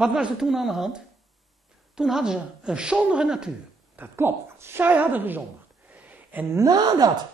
wat was er toen aan de hand? Toen hadden ze een zondige natuur. Dat klopt, zij hadden gezondigd. En nadat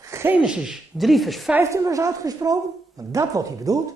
Genesis 3 vers 15 was uitgesproken, want dat wordt hier bedoeld,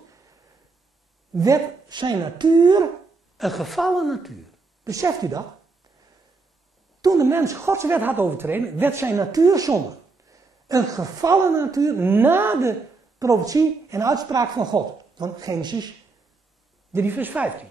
werd zijn natuur een gevallen natuur. Beseft u dat? Toen de mens Gods wet had overtreden, werd zijn natuur zonde. Een gevallen natuur na de profetie en uitspraak van God. Van Genesis 3 vers 15.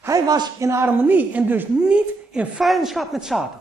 Hij was in harmonie en dus niet in vijandschap met Satan.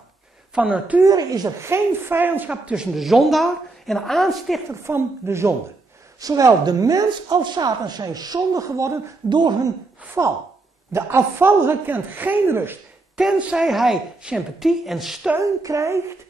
Van nature is er geen vijandschap tussen de zondaar en de aanstichter van de zonde. Zowel de mens als Satan zijn zonde geworden door hun val. De afvallige kent geen rust, tenzij hij sympathie en steun krijgt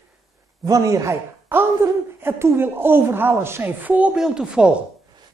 wanneer hij anderen ertoe wil overhalen zijn voorbeeld te volgen.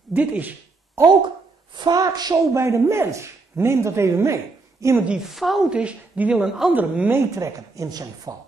Dit is ook vaak zo bij de mens. Neem dat even mee. Iemand die fout is, die wil een ander meetrekken in zijn val.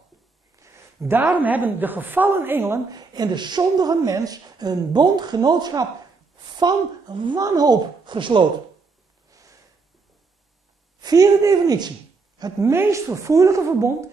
Daarom hebben de gevallen engelen en de zondige mens een bondgenootschap van wanhoop gesloten. Vierde definitie. Het meest vervoerlijke verbond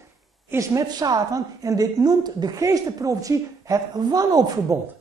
is met Satan en dit noemt de geestenprofetie het wanhoopverbond.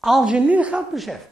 Als je nu gaat beseffen,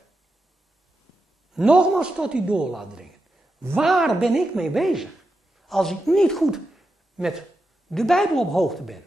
nogmaals tot die door laat dringen, waar ben ik mee bezig? Als ik niet goed met de Bijbel op hoogte ben,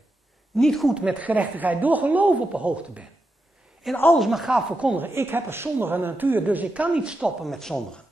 niet goed met gerechtigheid door geloof op hoogte ben, en alles maar ga verkondigen, ik heb een zondige natuur, dus ik kan niet stoppen met zondigen.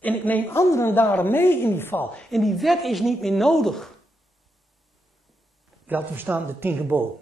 En ik neem anderen daar mee in die val. En die wet is niet meer nodig. Laten we staan de tien geboden.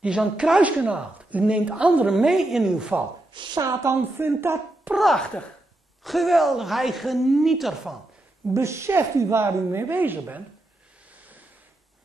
Die is aan. U neemt anderen mee in uw val. Satan vindt dat prachtig. Geweldig, hij geniet ervan. Beseft u waar u mee bezig bent?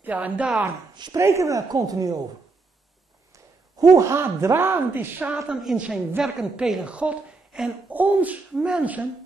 Ja, en daar spreken we continu over. Hoe haatdragend is Satan in zijn werken tegen God en ons mensen?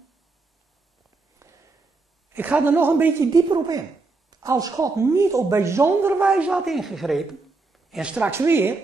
Ik ga er nog een beetje dieper op in. Als God niet op bijzondere wijze had ingegrepen, en straks weer,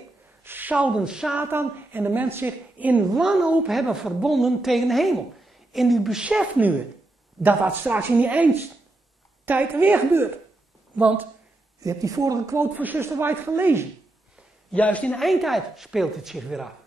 zouden Satan en de mens zich in wanhoop hebben verbonden tegen de hemel. En u beseft nu dat dat straks in die eindtijd weer gebeurt. Want u hebt die vorige quote van Sister White gelezen. Juist in de eindtijd speelt het zich weer af.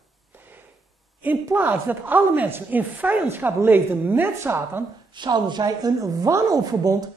In plaats dat alle mensen in vijandschap leefden met Satan, zouden zij een wanhoopverbond,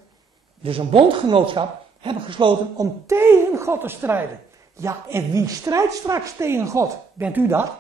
dus een bondgenootschap, hebben gesloten om tegen God te strijden. Ja, en wie strijdt straks tegen God? Bent u dat?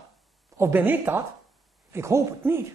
Of ben ik dat? Ik hoop het niet.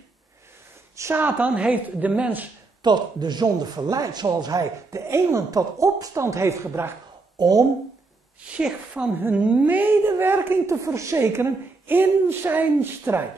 Satan heeft de mens tot de zonde verleid, zoals hij de engelen tot opstand heeft gebracht, om zich van hun medewerking te verzekeren in zijn strijd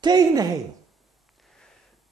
tegen de hemel.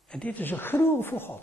En dit is een gruwel voor God.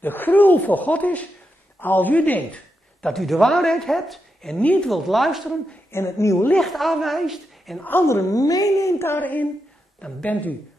De gruwel voor God is, als u denkt dat u de waarheid hebt en niet wilt luisteren en het nieuw licht aanwijst en anderen meeneemt daarin, dan bent u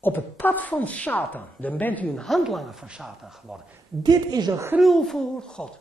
op het pad van Satan. Dan bent u een handlanger van Satan geworden. Dit is een gruwel voor God.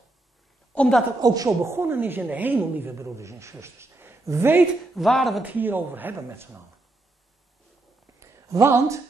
Omdat het ook zo begonnen is in de hemel, lieve broeders en zusters. Weet waar we het hier over hebben met z'n allen. Want,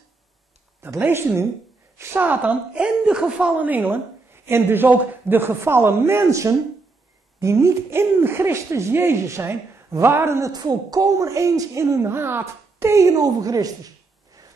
dat leest u nu, Satan en de gevallen engelen, en dus ook de gevallen mensen, die niet in Christus Jezus zijn, waren het volkomen eens in hun haat tegenover Christus.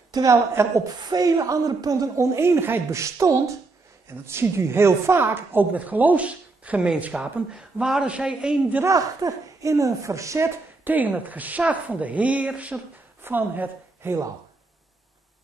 Terwijl er op vele andere punten oneenigheid bestond, en dat ziet u heel vaak, ook met geloofsgemeenschappen, waren zij eendrachtig in een verzet tegen het gezag van de heerser van het heelal.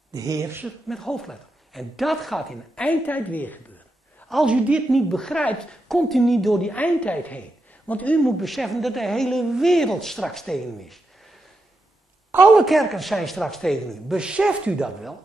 De heerser met hoofdletter. En dat gaat in eindtijd weer gebeuren. Als u dit niet begrijpt, komt u niet door die eindtijd heen. Want u moet beseffen dat de hele wereld straks tegen u is. Alle kerken zijn straks tegen u. Beseft u dat wel?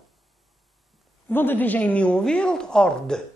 Want het is een nieuwe wereldorde.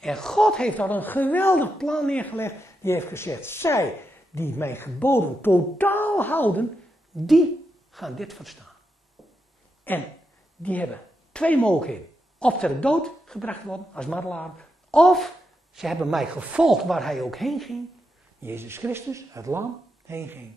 En God heeft daar een geweldig plan neergelegd. Die heeft gezegd, zij die mijn geboden totaal houden, die gaan dit verstaan. En die hebben twee mogelijkheden. Of ter dood gebracht worden als martelaar. Of ze hebben mij gevolgd waar hij ook heen ging. Jezus Christus, het lam, heen ging.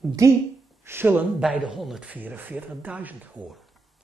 Die zullen bij de 144.000 horen,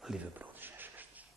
lieve broeders en zusters.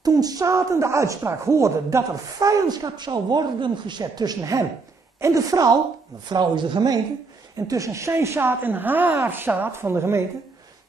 Toen Satan de uitspraak hoorde dat er vijandschap zou worden gezet tussen hem en de vrouw, de vrouw is de gemeente, en tussen zijn zaad en haar zaad van de gemeente,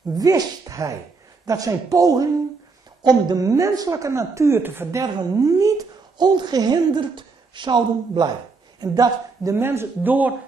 wist hij dat zijn poging om de menselijke natuur te verderven niet ongehinderd zouden blijven. En dat de mens door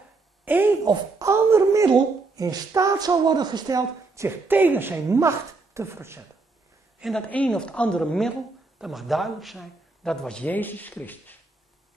een of ander middel in staat zal worden gesteld zich tegen zijn macht te verzetten. En dat een of andere middel, dat mag duidelijk zijn, dat was Jezus Christus.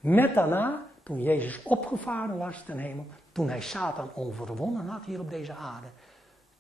Met daarna, toen Jezus opgevaren was ten hemel, toen hij Satan overwonnen had hier op deze aarde,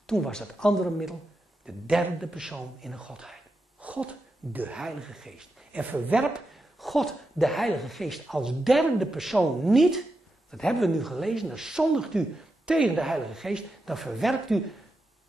toen was dat andere middel de derde persoon in de Godheid. God de Heilige Geest. En verwerp God de Heilige Geest als derde persoon niet, dat hebben we nu gelezen, dan zondigt u tegen de Heilige Geest, dan verwerpt u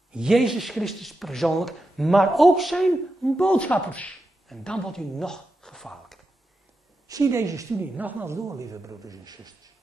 Jezus Christus persoonlijk, maar ook zijn boodschappers. En dan wordt u nog gevaarlijker. Zie deze studie nogmaals door, lieve broeders en zusters.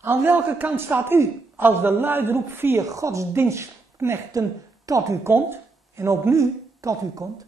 Aan welke kant staat u als de luidroep via godsdienstknechten tot u komt, en ook nu tot u komt?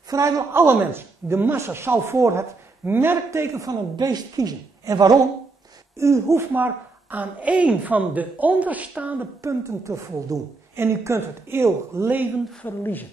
Vrijwel alle mensen, de massa, zal voor het merkteken van het beest kiezen. En waarom? U hoeft maar aan één van de onderstaande punten te voldoen. En u kunt het eeuwig leven verliezen.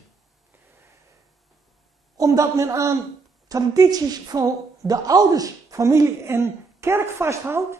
Omdat men aan tradities van de ouders, familie en kerk vasthoudt?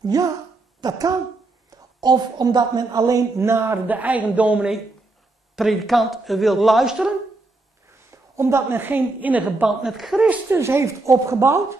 Ja, dat kan. Of omdat men alleen naar de eigen dominee, predikant wil luisteren? Omdat men geen innige band met Christus heeft opgebouwd?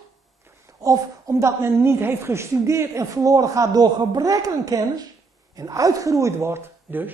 of omdat men niet heeft gestudeerd en verloren gaat door gebrek aan kennis en uitgeroeid wordt dus,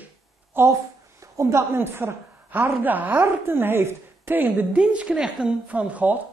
of omdat men verharde harten heeft tegen de dienstknechten van God,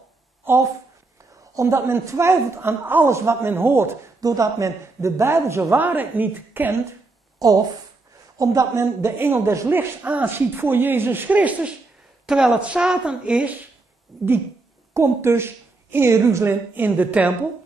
of omdat men twijfelt aan alles wat men hoort, doordat men de Bijbelse waarheid niet kent, of omdat men de engel des lichts aanziet voor Jezus Christus, terwijl het Satan is, die komt dus in Jeruzalem in de tempel,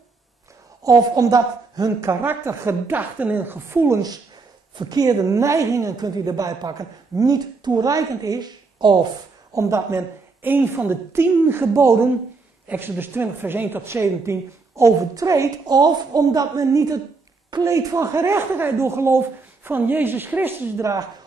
of omdat hun karakter, gedachten en gevoelens, verkeerde neigingen kunt u erbij pakken, niet toereikend is, of omdat men een van de tien geboden Exodus 20, vers 1 tot 17, overtreedt, of omdat men niet het kleed van gerechtigheid door geloof van Jezus Christus draagt,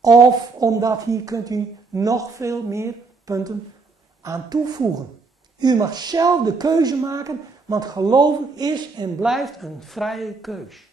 of omdat hier kunt u nog veel meer punten aan toevoegen. U mag zelf de keuze maken, want geloven is en blijft een vrije keus.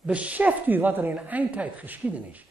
Beseft u wat er in de eindtijd geschiedenis,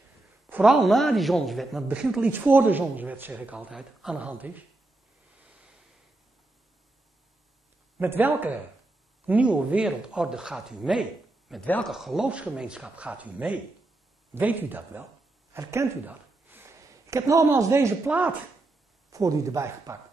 vooral na die zonswet, maar het begint al iets voor de zonswet, zeg ik altijd, aan de hand is. Met welke nieuwe wereldorde gaat u mee? Met welke geloofsgemeenschap gaat u mee? Weet u dat wel? Herkent u dat? Ik heb nogmaals deze plaat voor u erbij gepakt.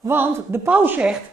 Want de paus zegt,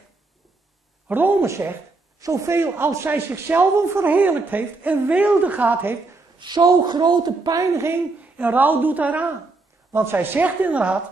Rome zegt, zoveel als zij zichzelf verheerlijkt heeft en weelde gehad heeft, zo grote pijniging en rouw doet aan. Want zij zegt inderdaad,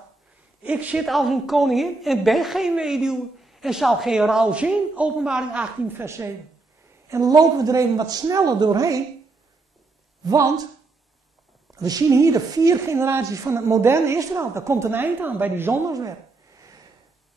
ik zit als een koningin en ben geen weduwe. Er zal geen rouw zien, openbaring 18 vers 7. En lopen we er even wat sneller doorheen. Want we zien hier de vier generaties van het moderne Israël. Daar komt een eind aan bij die zondagswet.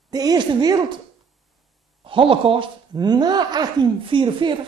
De eerste wereldholocaust na 1844,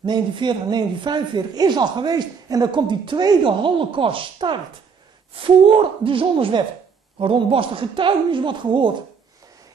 1940 1945 is al geweest. En dan komt die tweede holocaust start. Voor de zondagswet. Rond de getuigenis wordt gehoord.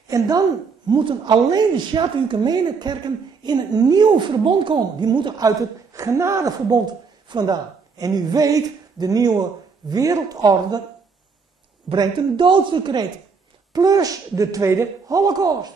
En dan moeten alleen de Shabbat kerken in het nieuwe verbond komen. Die moeten uit het genadeverbond vandaan. En u weet, de nieuwe wereldorde brengt een doodsdecreet. Plus de tweede holocaust.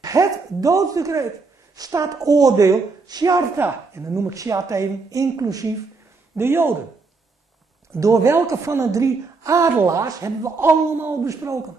Het doodsdecreet staat oordeel Sjarta. En dan noem ik Sjarta even inclusief de Joden. Door welke van de drie adelaars hebben we allemaal besproken.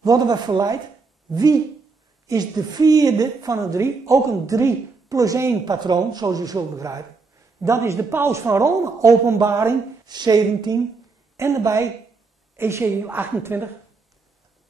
Worden we verleid? Wie is de vierde van de drie? Ook een 3 plus 1 patroon, zoals u zult begrijpen. Dat is de paus van Rome, openbaring 17 en daarbij Ezekiel 28,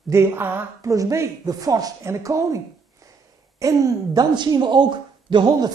deel A plus B, de vorst en de koning. En dan zien we ook de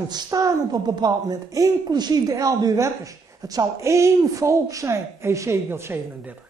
144.000 staan op een bepaald moment, inclusief de elf werkers. Het zal één volk zijn, Ezekiel 37.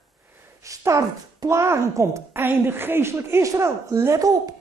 Start, plagen komt, einde geestelijk Israël. Let op.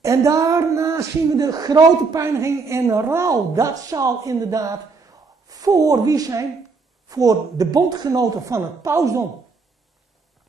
En daarna zien we de grote pijniging en rouw. Dat zal inderdaad voor wie zijn? Voor de bondgenoten van het pausdom.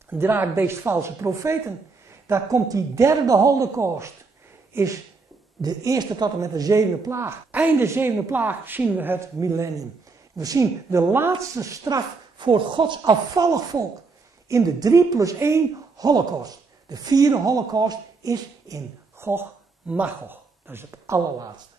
Draakbeest valse profeten. Daar komt die derde holocaust. Is de eerste tot en met de zevende plaag. Einde zevende plaag zien we het millennium. We zien de laatste straf voor Gods afvallig volk in de 3 plus 1 holocaust. De vierde holocaust is in Gog Magog. Dat is het allerlaatste.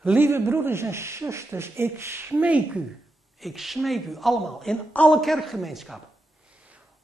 Lieve broeders en zusters, ik smeek u, ik smeek u allemaal in alle kerkgemeenschappen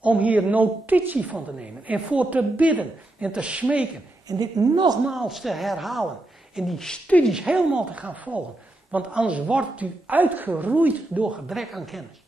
om hier notitie van te nemen en voor te bidden en te smeken en dit nogmaals te herhalen en die studies helemaal te gaan volgen. Want anders wordt u uitgeroeid door gebrek aan kennis.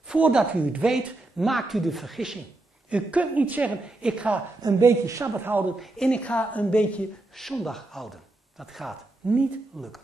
Voordat u het weet, maakt u de vergissing. U kunt niet zeggen, ik ga een beetje Sabbat houden en ik ga een beetje zondag houden. Dat gaat niet lukken.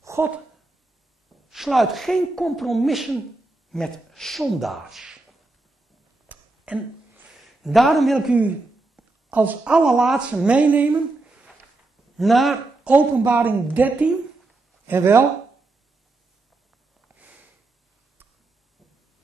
God sluit geen compromissen met zondaars. En daarom wil ik u als allerlaatste meenemen naar Openbaring 13. En wel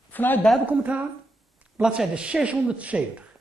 vanuit Bijbelcommentaar, bladzijde 670.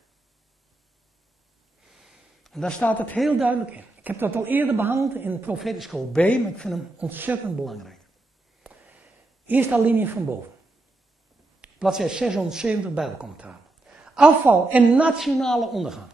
En daar staat het heel duidelijk in. Ik heb dat al eerder behandeld in Profetisch School B, maar ik vind hem ontzettend belangrijk. Eerste linie van boven. bladzijde 670 Bijbelcommentaar. Afval en nationale ondergang.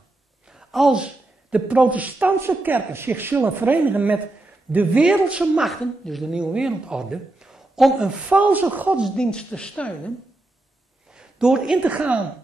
Als de protestantse kerken zich zullen verenigen met de wereldse machten, dus de nieuwe wereldorde, om een valse godsdienst te steunen, door in te gaan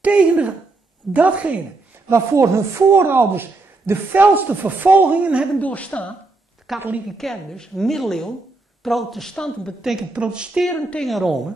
tegen datgene waarvoor hun voorouders de felste vervolgingen hebben doorstaan, de katholieke kerk dus, middeleeuwen, protestanten betekent protesteren tegen Rome,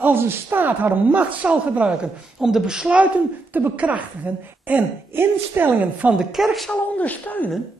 als de staat haar macht zal gebruiken om de besluiten te bekrachtigen en instellingen van de kerk zal ondersteunen,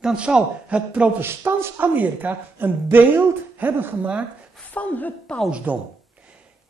dan zal het protestants Amerika een beeld hebben gemaakt van het pausdom.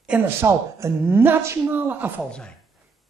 En er zal een nationale afval zijn,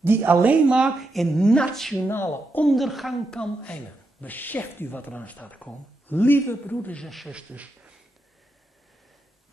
die alleen maar in nationale ondergang kan eindigen. Beseft u wat eraan staat te komen? Lieve broeders en zusters,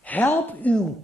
help uw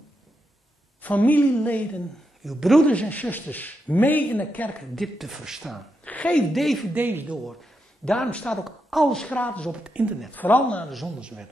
familieleden, uw broeders en zusters mee in de kerk dit te verstaan. Geef dvd's door. Daarom staat ook alles gratis op het internet, vooral na de zondagswet.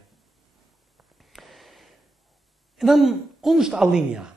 En dan onderste alinea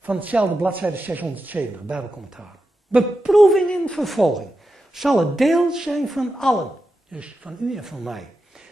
van hetzelfde bladzijde 670, Bijbelcommentaar. Beproeving en vervolging zal het deel zijn van allen, dus van u en van mij,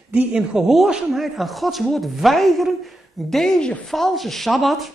die in gehoorzaamheid aan Gods woord weigeren deze valse Sabbat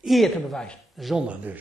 eer te bewijzen. Zondag dus.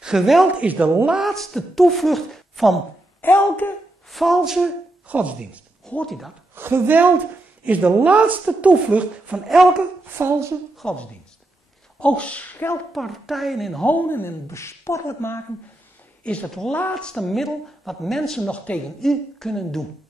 Geweld is de laatste toevlucht van elke valse godsdienst. Hoort u dat? Geweld is de laatste toevlucht van elke valse godsdienst. Ook scheldpartijen en honen en bespottelijk maken is het laatste middel wat mensen nog tegen u kunnen doen.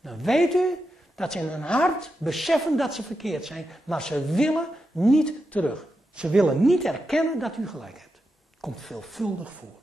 Dan weet u dat ze in hun hart beseffen dat ze verkeerd zijn, maar ze willen niet terug. Ze willen niet erkennen dat u gelijk hebt. Komt veelvuldig voor.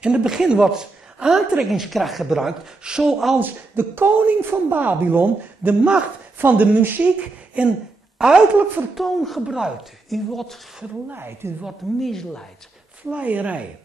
In het begin wordt aantrekkingskracht gebruikt, zoals de koning van Babylon de macht van de muziek in uiterlijk vertoon gebruikte. U wordt verleid, u wordt misleid, vleierijen.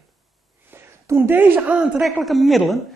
Toen deze aantrekkelijke middelen,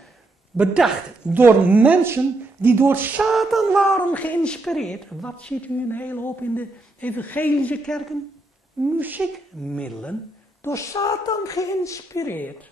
bedacht door mensen die door Satan waren geïnspireerd. Wat ziet u een hele hoop in de evangelische kerken? Muziekmiddelen, door Satan geïnspireerd.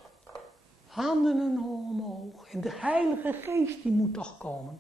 Handen en omhoog. En de Heilige Geest die moet toch komen.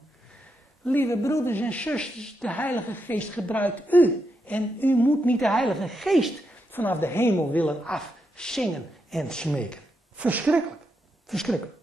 Lieve broeders en zusters, de Heilige Geest gebruikt u. En u moet niet de Heilige Geest vanaf de hemel willen afzingen en smeken. Verschrikkelijk. Verschrikkelijk.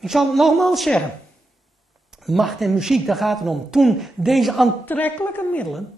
Ik zal het nogmaals zeggen. Macht en muziek, daar gaat het om. Toen deze aantrekkelijke middelen,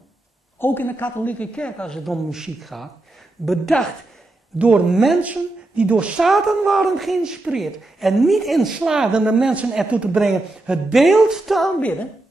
ook in de katholieke kerk als het om muziek gaat, bedacht door mensen die door Satan waren geïnspireerd en niet in slaagden de mensen ertoe te brengen het beeld te aanbidden,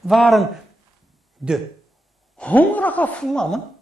waren de hongerige vlammen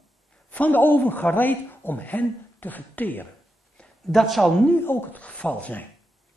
van de oven gereed om hen te verteren. Dat zal nu ook het geval zijn.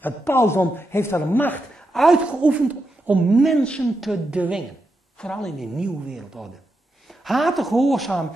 Het pausdom heeft er macht uitgeoefend om mensen te dwingen. Vooral in de nieuwe wereldorde. Haten gehoorzaam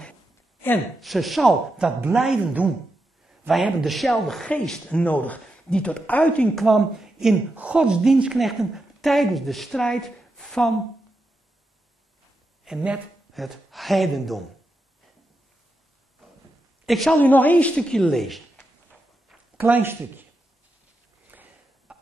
en ze zal dat blijven doen. Wij hebben dezelfde geest nodig die tot uiting kwam in Gods dienstknechten tijdens de strijd van en met het heidendom. Ik zal u nog één stukje lezen. Klein stukje.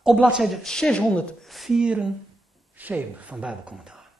Op bladzijde 674 van Bijbelcommentaar.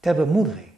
Ter bemoediging.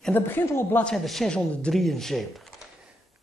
En dat begint al op bladzijde 673.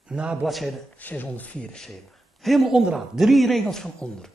Na bladzijde 674. Helemaal onderaan. Drie regels van onder.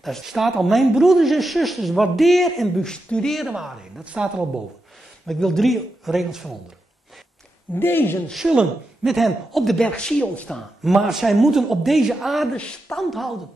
Daar staat al, mijn broeders en zusters, waardeer en bestudeer de waarheid. Dat staat er al boven. Maar ik wil drie regels van onder. Deze zullen met hem op de berg Sion staan. Maar zij moeten op deze aarde stand houden.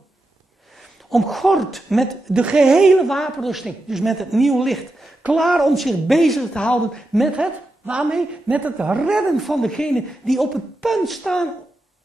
Omgord met de gehele wapenrusting. Dus met het nieuwe licht. Klaar om zich bezig te houden met het Waarmee? Met het redden van degenen die op het punt staan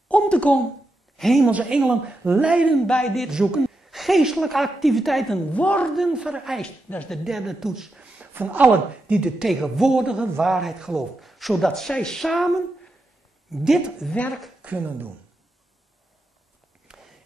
om te komen. Hemelse engelen leiden bij dit zoeken. Geestelijke activiteiten worden vereist. Dat is de derde toets. Van allen die de tegenwoordige waarheid geloven. Zodat zij samen dit werk kunnen doen.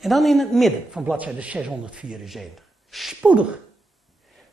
En dan in het midden van bladzijde 674. Spoedig.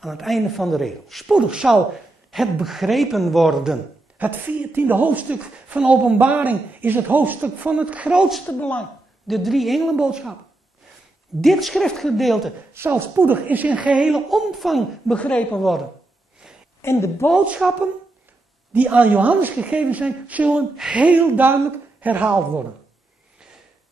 aan het einde van de regel. Spoedig zal het begrepen worden. Het veertiende hoofdstuk van openbaring is het hoofdstuk van het grootste belang. De drie engelenboodschappen. Dit schriftgedeelte zal spoedig in zijn gehele omvang begrepen worden. En de boodschappen die aan Johannes gegeven zijn, zullen heel duidelijk herhaald worden.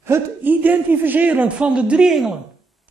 Het identificeren van de drie engelen.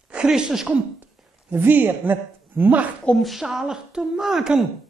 Christus komt weer met macht om zalig te maken.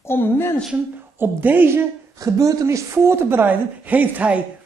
Om mensen op deze gebeurtenis voor te bereiden, heeft hij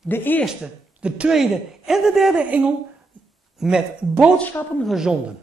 de eerste, de tweede en de derde engel met boodschappen gezonden.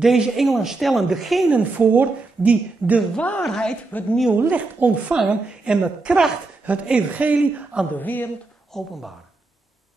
Deze engelen stellen degenen voor die de waarheid, het nieuwe licht ontvangen en met kracht het evangelie aan de wereld openbaren.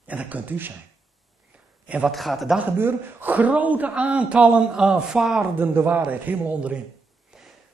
En dat kunt u zijn. En wat gaat er dan gebeuren? Grote aantallen aanvaarden de waarheid helemaal onderin.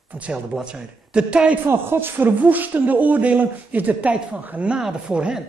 Van hetzelfde bladzijde. De tijd van Gods verwoestende oordelen is de tijd van genade voor hen.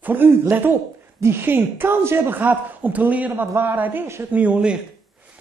Voor u, let op. Die geen kans hebben gehad om te leren wat waarheid is, het nieuwe licht.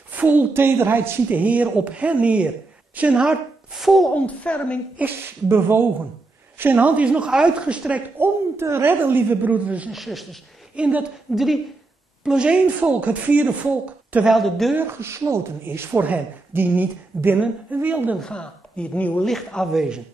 Vol tederheid ziet de Heer op hen neer. Zijn hart vol ontferming is bewogen. Zijn hand is nog uitgestrekt om te redden, lieve broeders en zusters. In dat drie plus één volk, het vierde volk. Terwijl de deur gesloten is voor hen die niet binnen wilden gaan. Die het nieuwe licht afwezen.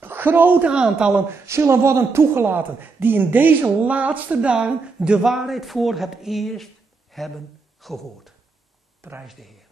Grote aantallen zullen worden toegelaten die in deze laatste dagen de waarheid voor het eerst hebben gehoord. Prijs de Heer.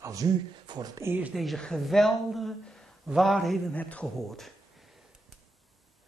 Als u voor het eerst deze geweldige waarheden hebt gehoord,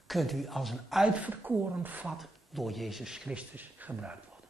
kunt u als een uitverkoren vat door Jezus Christus gebruikt worden.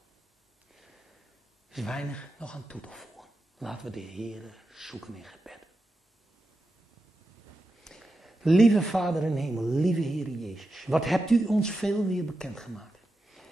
Er is weinig nog aan toe te voegen. Laten we de Heer zoeken in gebed. Lieve Vader in hemel, lieve Heer Jezus, wat hebt u ons veel weer bekendgemaakt.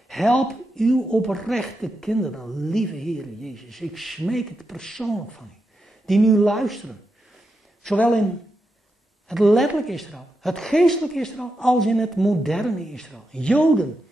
Help uw oprechte kinderen, lieve Heer Jezus. Ik smeek het persoonlijk van u, die nu luisteren. Zowel in het letterlijk Israël, het geestelijk Israël, als in het moderne Israël. Joden,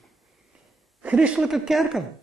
christelijke kerken,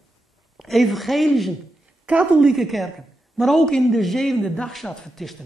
evangelische, katholieke kerken, maar ook in de zevende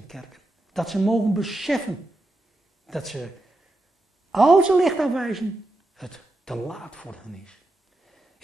kerken. Dat ze mogen beseffen dat ze, als ze licht afwijzen, het te laat voor hen is.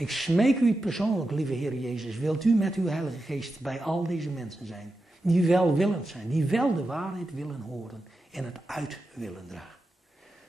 Ik smeek u persoonlijk, lieve Heer Jezus, wilt u met uw Heilige Geest bij al deze mensen zijn, die welwillend zijn, die wel de waarheid willen horen en het uit willen dragen.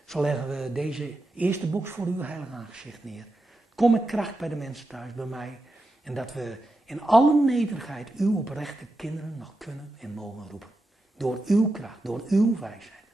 Zo leggen we deze eerste boek voor uw heilige aangezicht neer. Kom met kracht bij de mensen thuis, bij mij, en dat we in alle nederigheid uw oprechte kinderen nog kunnen en mogen roepen. Door uw kracht, door uw wijsheid.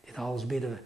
Dit alles bidden we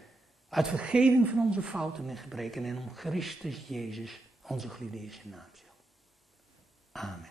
uit vergeving van onze fouten en gebreken en om Christus Jezus onze zijn naam. Amen.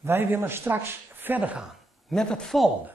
Wij willen straks verder gaan met het volgende.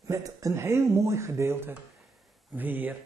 Met een heel mooi gedeelte weer.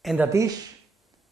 En dat is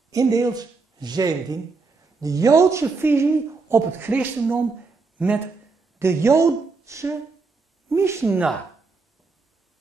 in deels 17 de Joodse visie op het christendom met de Joodse Mishnah.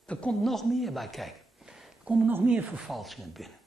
Er komt nog meer bij kijken komen nog meer vervalsingen binnen.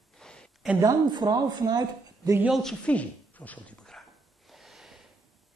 En dan vooral vanuit de Joodse visie, zo zult u begrijpen.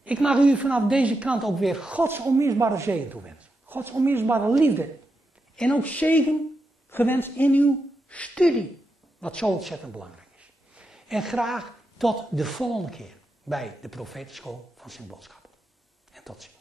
Ik mag u vanaf deze kant ook weer Gods onmisbare zegen toewensen. Gods onmisbare liefde. En ook zegen gewenst in uw studie, wat zo ontzettend belangrijk is. En graag tot de volgende keer bij de profetenschool van boodschap. En tot ziens.